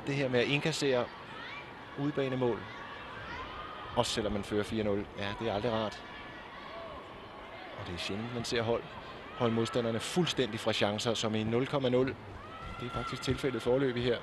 det her med at indkassere udebanemål, også selvom man fører 4-0. Ja, det er aldrig rart. Og det er sjældent, man ser hold, hold modstanderne fuldstændig fra chancer, som i 0,0. Det er faktisk tilfældet forløbig her.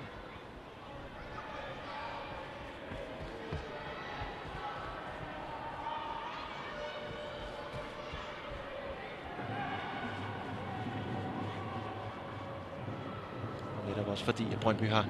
Også fordi, at Brøndby har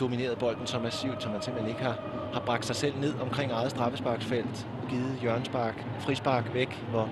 domineret bolden så massivt, så man simpelthen ikke har, har bragt sig selv ned omkring eget straffesparksfelt. Givet hjørnspark, frispark væk, hvor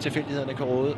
tilfældighederne kan råde.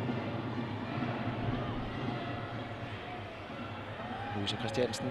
Louise Christiansen.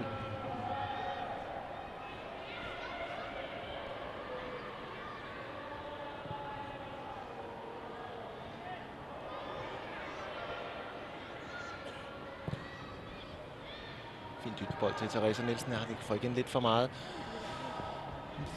Fin til Teresa Nielsen. Her får igen lidt for meget.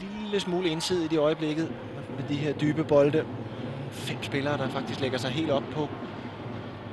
En lille smule indsidigt i øjeblikket med de her dybe bolde. Fem spillere, der faktisk lægger sig helt op på.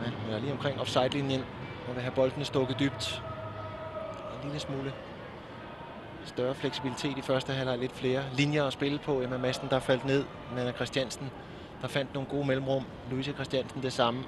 Ja, eller lige omkring offside-linjen. Og vil have boldene stukket dybt. En lille smule større fleksibilitet i første halvleg. Lidt flere linjer at spille på. Emma Madsen, der faldt ned. Nana Christiansen, der fandt nogle gode mellemrum. Louise Christiansen det samme.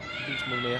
En lille smule mere.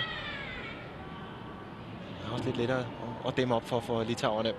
Lidt lettere at dæmme op for, for litauerne.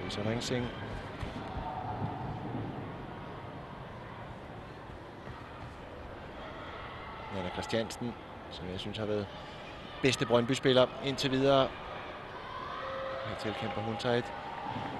Louise Ringsing. Nana Christiansen, som jeg synes har været bedste Brøndby-spiller indtil videre. Her tilkæmper hun sig et,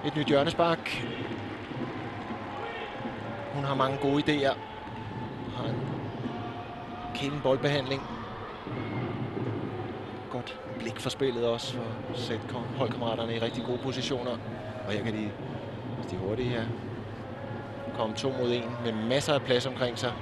et nyt hjørnespark. Hun har mange gode idéer. Har en kælen boldbehandling. godt blik for spillet også, for at sætte holdkammeraterne i rigtig gode positioner. Og her kan de, hvis de er hurtige her, komme to mod en med masser af plads omkring sig.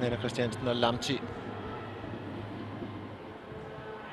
Nana Christiansen og Lamti.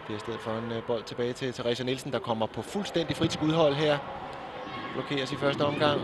Det er i stedet for en øh, bold tilbage til Therese Nielsen, der kommer på fuldstændig frit skudhold her. Blokeres i første omgang.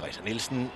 Therese Nielsen,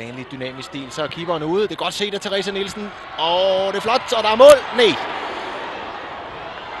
vanlig dynamisk stil. Så er keeperen ude. Det er godt set af Therese Nielsen. Og det er flot, og der er mål. Nej.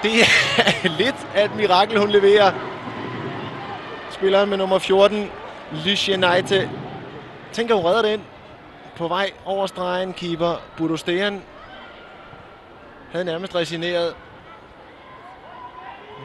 Det er lidt af et mirakel, hun leverer. Spilleren med nummer 14, Lucia Neite. Tænker, hun redder den. På vej over stregen, keeper Budostean. Havde nærmest resigneret.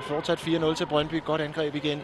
Fortsat 4-0 til Brøndby. Godt angreb igen.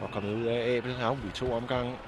Godt kommet ud af Abel. Ja, hun i to omgange.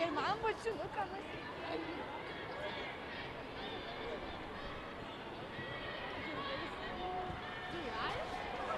Irmão, continua com a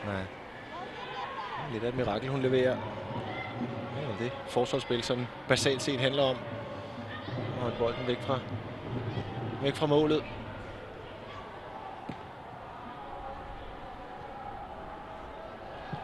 Nej. Lidt af et mirakel, hun leverer. Det er det forsvarsspil, som basalt set handler om. Og holde bolden væk fra, væk fra målet.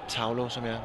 Tavlo, som jeg,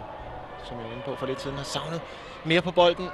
som jeg var inde på for lidt siden, har savnet mere på bolden.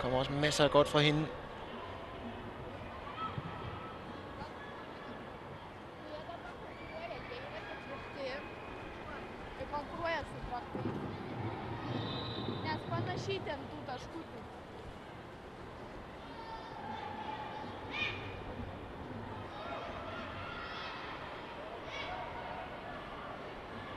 Kommer også masser af godt fra hende.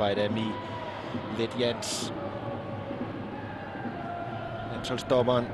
Fysisk arbejde af Mi Landsholdsdommeren.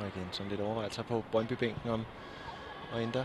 Og igen sådan lidt overvejelser på Brøndby-bænken om at ændre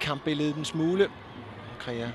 kampbilledet en smule. Kreer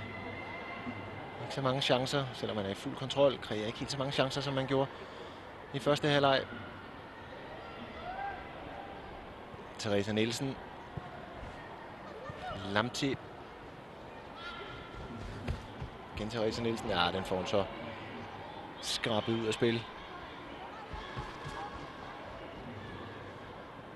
ikke så mange chancer, selvom man er i fuld kontrol. Kreer ikke helt så mange chancer, som man gjorde i første halvleg. Teresa Nielsen. Lamti. Igen Teresa Nielsen. Ja, den får hun så skrabet ud af spil.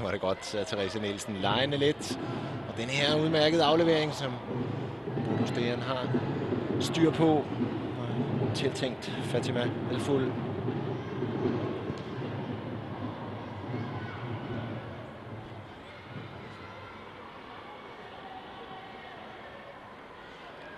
Var det godt at Therese Nielsen lejende lidt. Og den her udmærkede aflevering, som Bruno Stehan har styr på. Og tiltænkt Fatima Elful.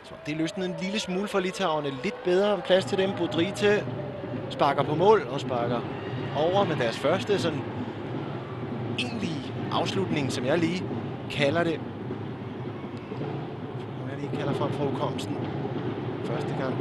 Så det løsnede en lille smule for Litauerne. Lidt bedre plads til dem. Budrite sparker på mål og sparker over med deres første sådan afslutningen, som jeg lige kalder det. Som jeg lige kalder frem fra hukommelsen. Første gang.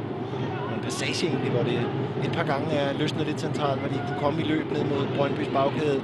En passage egentlig, hvor det et par gange er løsnet lidt centralt, hvor de kunne komme i løb ned mod Brøndbys bagkæde.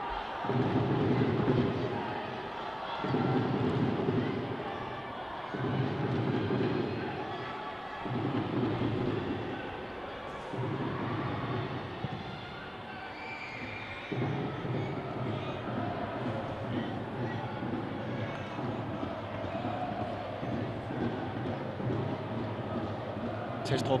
Testrup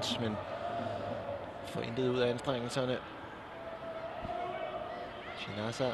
arbejder men får intet ud af anstrengelserne. Chinasa.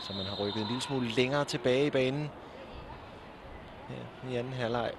Så man har rykket en lille smule længere tilbage i banen. Her i anden halvleg.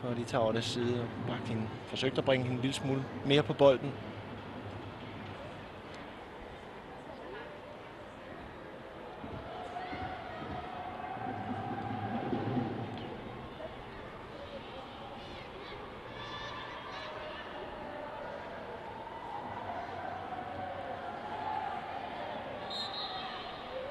For de tager det side og bragt forsøgt at bringe hende en lille smule mere på bolden.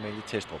Amalie Testrup.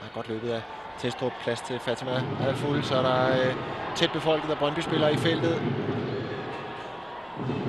Der er godt løbet af Testrup. Plads til Fatima er fuld, så er der øh, tæt befolket af Brøndby-spillere i feltet.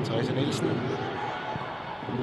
Therese Nielsen.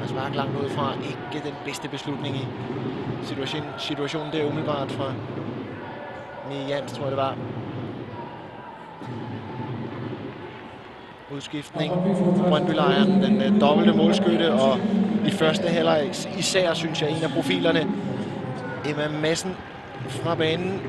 Mads Mark langt ud fra. Ikke den bedste beslutning i situation, situationen. Det er umiddelbart fra Mie Jans, tror jeg det var. Udskiftning Brøndby-lejren. Den øh, dobbelte målskytte, og i første halvleg især, synes jeg, en af profilerne, Emma Madsen fra banen.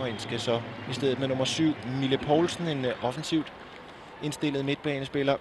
Og en skal så i stedet med nummer 7, Mille Poulsen, en øh, offensivt indstillet midtbanespiller.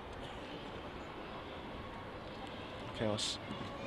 Kan også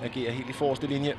agere helt i forreste linje.